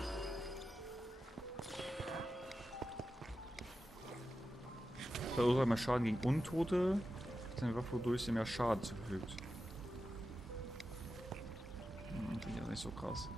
Verursacht mehr Schaden gegen Untote. Das ist eine Waffe, wodurch sie mehr Schaden zufügt. Hm, Finde ich auch nicht so krass.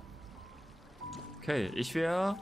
Okay, ich wäre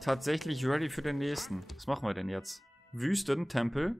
tatsächlich ready für den nächsten. Was machen wir denn jetzt? Wüstentempel?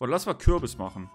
Oder lass mal Kürbis machen.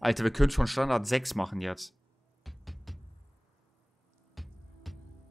Alter, wir können schon Standard 6 machen jetzt.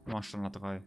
Machen Standard 3.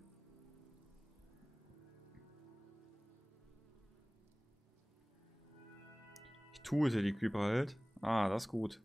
Tue dir die Creeper halt. Ah, das ist gut.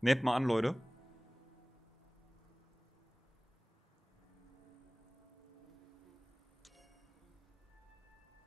Nehmt mal an, Leute.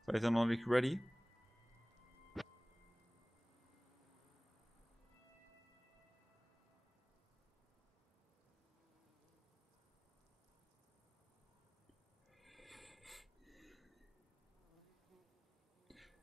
Seid ihr noch nicht ready?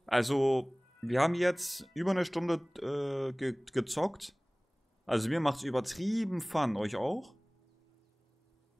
Also, wir haben jetzt über eine Stunde äh, ge gezockt. Also mir macht es übertrieben Fun. Euch auch?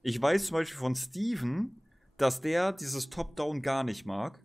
Ich weiß zum Beispiel von Steven, dass der dieses Top-Down gar nicht mag.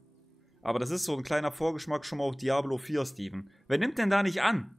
Aber das ist so ein kleiner Vorgeschmack schon mal auf Diablo 4, Steven. Wer nimmt denn da nicht an?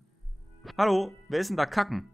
Hallo, wer ist denn da kacken?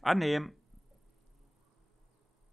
Annehmen.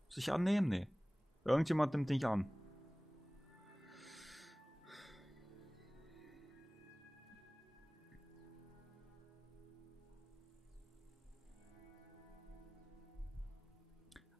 Sich annehmen? Nee. Irgendjemand nimmt nicht an.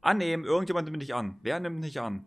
Annehmen, irgendjemand nimmt nicht an. Wer nimmt nicht an?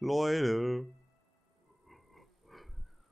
Leute.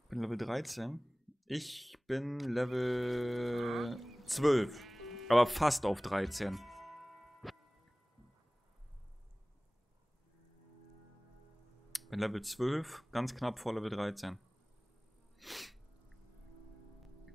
Ich bin Level 13. Ich bin Level 12. Aber fast auf 13. Bin Level 12, ganz knapp vor Level 13.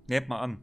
Nehmt mal an.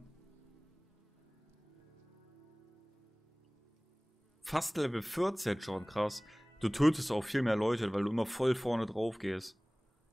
Fast Level 14 schon, krass. Du tötest auch viel mehr Leute, weil du immer voll vorne drauf gehst.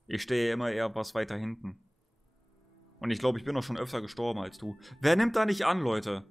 Ich stehe immer eher was weiter hinten. Und ich glaube, ich bin auch schon öfter gestorben als du. Wer nimmt da nicht an, Leute?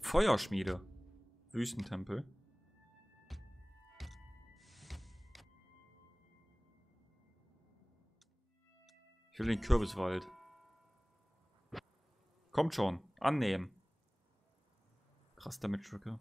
Feuerschmiede. Wüstentempel. Ich will den Kürbiswald. Kommt schon. Annehmen. Krass Damage Tracker.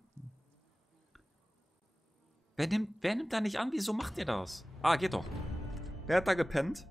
Wer nimmt, wer nimmt da nicht an? Wieso macht ihr das? Ah, geht doch. Wer hat da gepennt?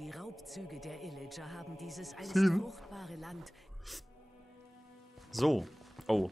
Die Raubzüge der Illager haben dieses einst Steven? fruchtbare Land So. Oh.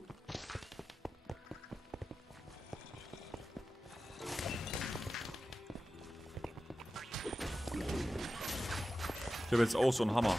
Ich habe jetzt auch so einen Hammer.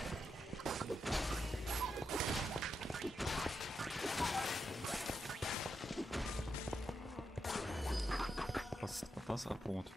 Was war das Abbrot?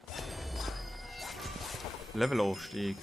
Levelaufstieg.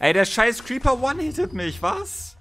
Ey, der scheiß Creeper one-hittet mich, was?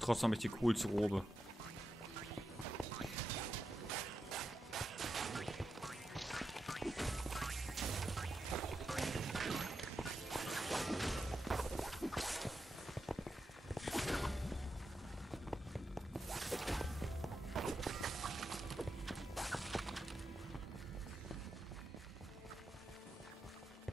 Trotzdem habe ich die coolste Robe.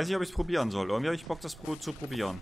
Weiß nicht, ob ich es probieren soll. Irgendwie habe ich Bock, das zu probieren.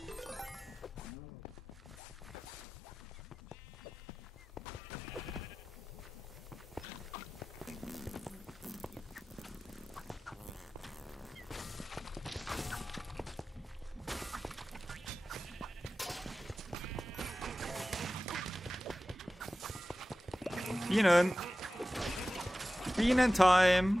Bienentime.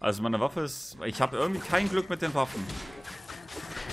Also meine Waffe ist... Ich habe irgendwie kein Glück mit den Waffen.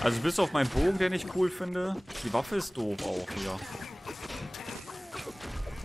Also bis auf meinen Bogen, den ich cool finde. Die Waffe ist doof auch hier.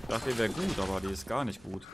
Ich dachte, die wäre gut, aber die ist gar nicht gut.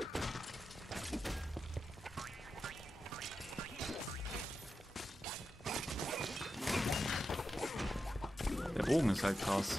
Bogen ist halt krass.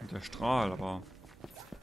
Und der Strahl, aber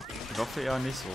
die Waffe eher nicht so.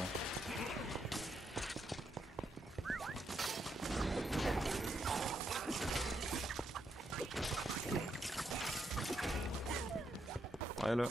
Weile.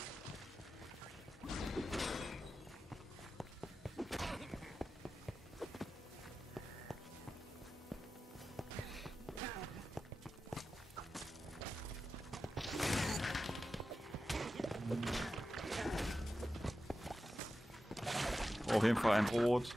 Jeden Fall ein Brot.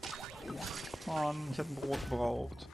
Mann, ich hätte ein Brot gebraucht.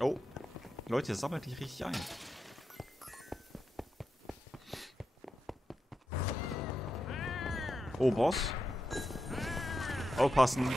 Oh. Leute, sammelt dich richtig ein. Oh, Boss. Aufpassen.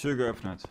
Tür geöffnet.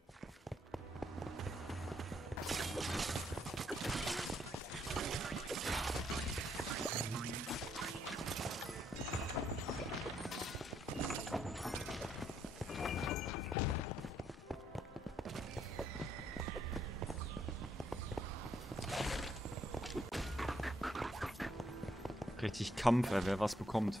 Richtig Kampf, wer was bekommt.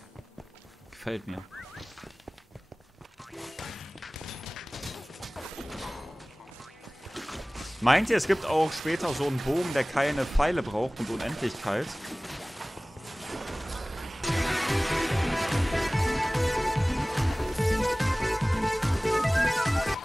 Gefällt mir. Meint ihr, es gibt auch später so einen Bogen, der keine Pfeile braucht und Unendlichkeit?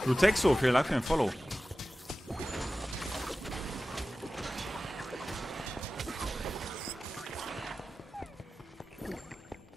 Lutexo, vielen Dank für den Follow.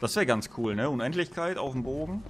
Das wäre ganz cool, ne? Unendlichkeit auf dem Bogen.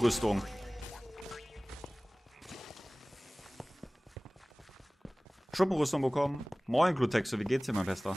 Schuppenrüstung. Schuppenrüstung bekommen. Moin, Glutexo, wie geht's dir, mein Bester?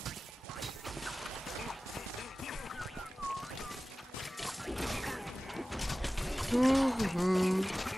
Ja,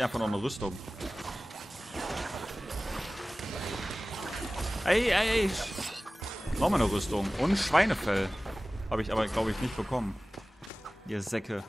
hier liegt einfach noch eine Rüstung. Ey, ey, ey. Nochmal eine Rüstung. Und Schweinefell. Habe ich aber, glaube ich, nicht bekommen. Ihr Säcke.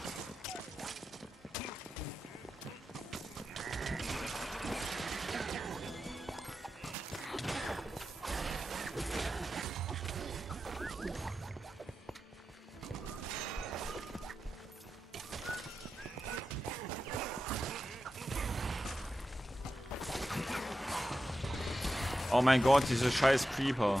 Oh mein Gott, diese scheiß Creeper.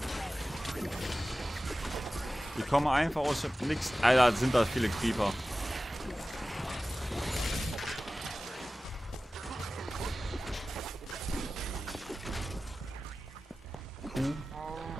Die kommen einfach aus dem Nix. Alter, sind da viele Creeper.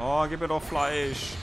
Oh, gib mir doch Fleisch.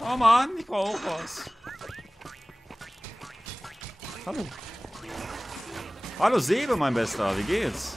Oh Mann, ich brauche was. Hallo. Hallo Sebe, mein Bester, wie geht's?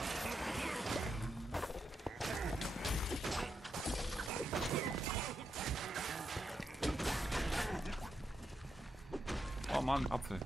Oh Mann, Apfel.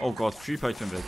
Oh Gott, Creeper, ich bin weg.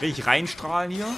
Will ich reinstrahlen hier?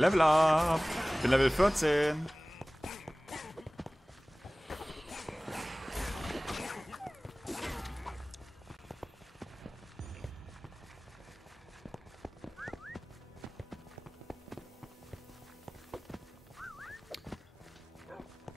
Level up. Bin Level 14.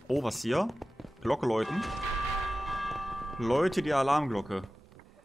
Oh, was hier? Glocke läuten. Leute die Alarmglocke.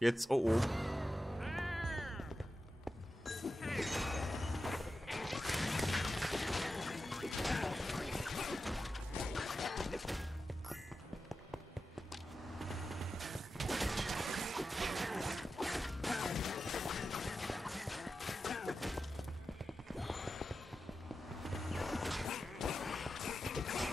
Jetzt, oh oh.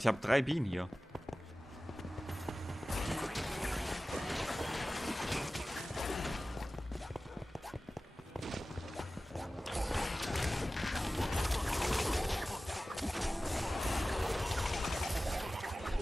Ich habe drei Bienen hier.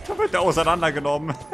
Da wird der auseinandergenommen.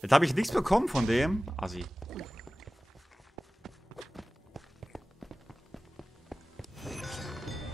Jetzt habe ich nichts bekommen von dem. Assi.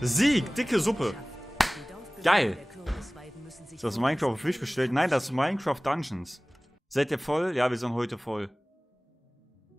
Sieg, dicke Suppe. Geil. Ist das Minecraft Fisch bestellt? Nein, das ist Minecraft Dungeons. Seid ihr voll? Ja, wir sind heute voll.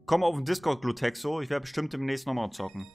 Komm auf den Discord, Glutexo. Ich werde bestimmt demnächst nochmal zocken.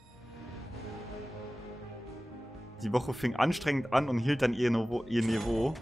Die Woche fing anstrengend an und hielt dann ihr, Niveau. Ihr Niveau.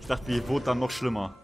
Ich dachte, wie wurde dann noch schlimmer.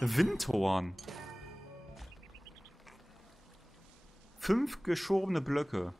Windhorn. Fünf geschobene Blöcke.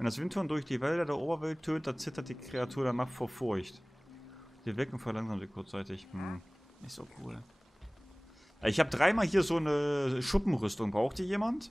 Wenn das Windhorn durch die Wälder der Oberwelt tötet, dann zittert die Kreatur danach vor Furcht. Die Wecken verlangsamt sie kurzzeitig. Hm, nicht so cool. Ich habe dreimal hier so eine Schuppenrüstung. Braucht die jemand?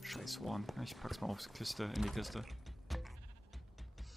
Scheiß Horn. Ich pack's mal aufs Kiste, in die Kiste.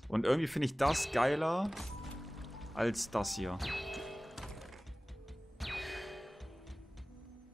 Und irgendwie finde ich das geiler als das hier.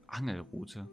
Angelrute.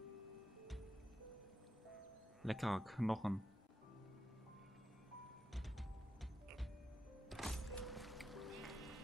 Leckerer Knochen.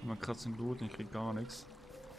Mal kratzen Blut, ich krieg gar nichts.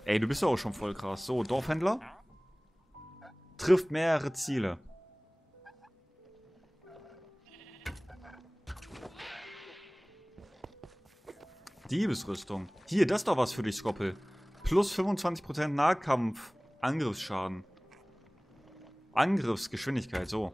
Ey, du bist ja auch schon voll krass. So, Dorfhändler. Trifft mehrere Ziele. Diebesrüstung. Hier, das ist doch was für dich, Skoppel. Plus 25% Nahkampf. Angriffsschaden. Angriffsgeschwindigkeit, so.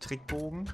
Trickbogen.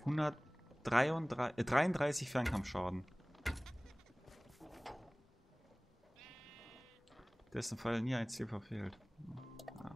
133 äh, 33 Fernkampfschaden. Dessen Fall nie ein Ziel verfehlt. Ah.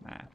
Nee.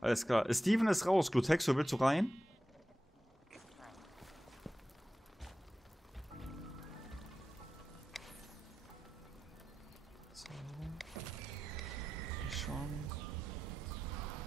Alles klar. Steven ist raus. Glutexo, willst du rein?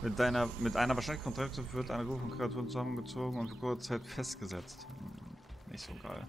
Mit, deiner, mit einer wahrscheinlich Kontrakte wird eine Gruppe von Kreaturen zusammengezogen und für kurze Zeit festgesetzt. Hm, nicht so geil.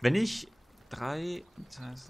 Wenn ich 3,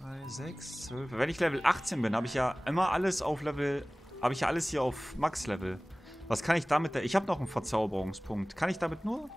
3, 6, 12. Wenn ich Level 18 bin, habe ich ja immer alles auf Level. Habe ich ja alles hier auf Max-Level. Was kann ich damit. Ich habe noch einen Verzauberungspunkt. Kann ich damit nur.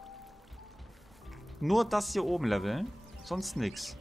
Nur das hier oben leveln? Sonst nichts.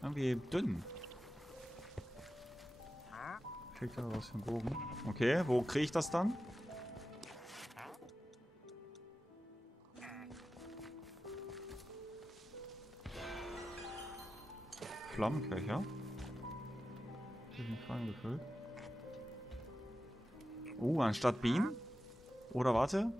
Irgendwie dünn. Kriegt er was für einen Bogen. Okay, wo kriege ich das dann? Flammenköcher. Fallen gefüllt. Uh, anstatt Bienen? Oder warte.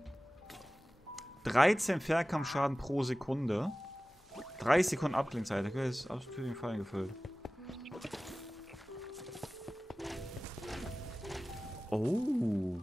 13 Fernkampfschaden pro Sekunde. 30 Sekunden Abklingzeit. Okay, ist absolut für den Fallen gefüllt. Oh.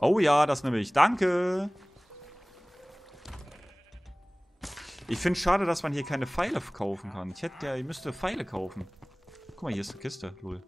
Oh ja, das nehme ich. Danke. Ich finde es schade, dass man hier keine Pfeile kaufen kann. Ich hätte ja, ich müsste Pfeile kaufen. Guck mal, hier ist eine Kiste. Lul.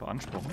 Beanspruchen.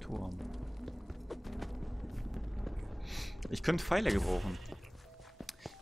Turm. Ich könnte Pfeile gebrauchen.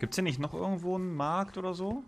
Gibt es hier nicht noch irgendwo einen Markt oder so?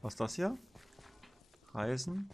Was ist das hier? Reisen.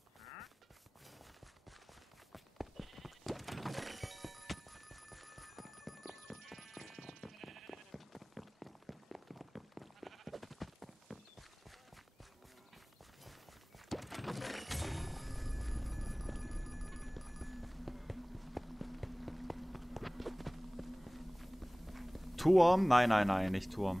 Turm? Nein, nein, nein, nicht Turm.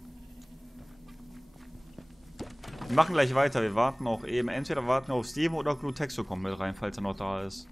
Wir machen gleich weiter. Wir warten auch eben. Entweder warten wir auf Steven oder Glutexo kommt mit rein, falls er noch da ist.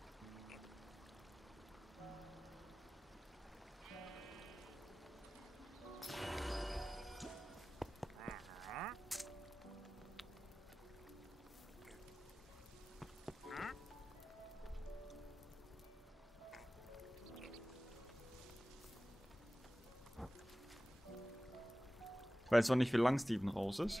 Weiß noch nicht, wie lang Steven raus ist.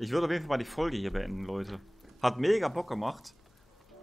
Ich würde auf jeden Fall mal die Folge hier beenden, Leute. Hat mega Bock gemacht.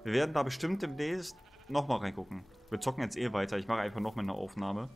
Wir werden da bestimmt demnächst nochmal reingucken. Wir zocken jetzt eh weiter. Ich mache einfach nochmal eine Aufnahme.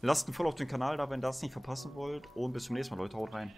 Lasst ein Follow auf den Kanal da, wenn ihr das nicht verpassen wollt. Und bis zum nächsten Mal, Leute. Haut rein.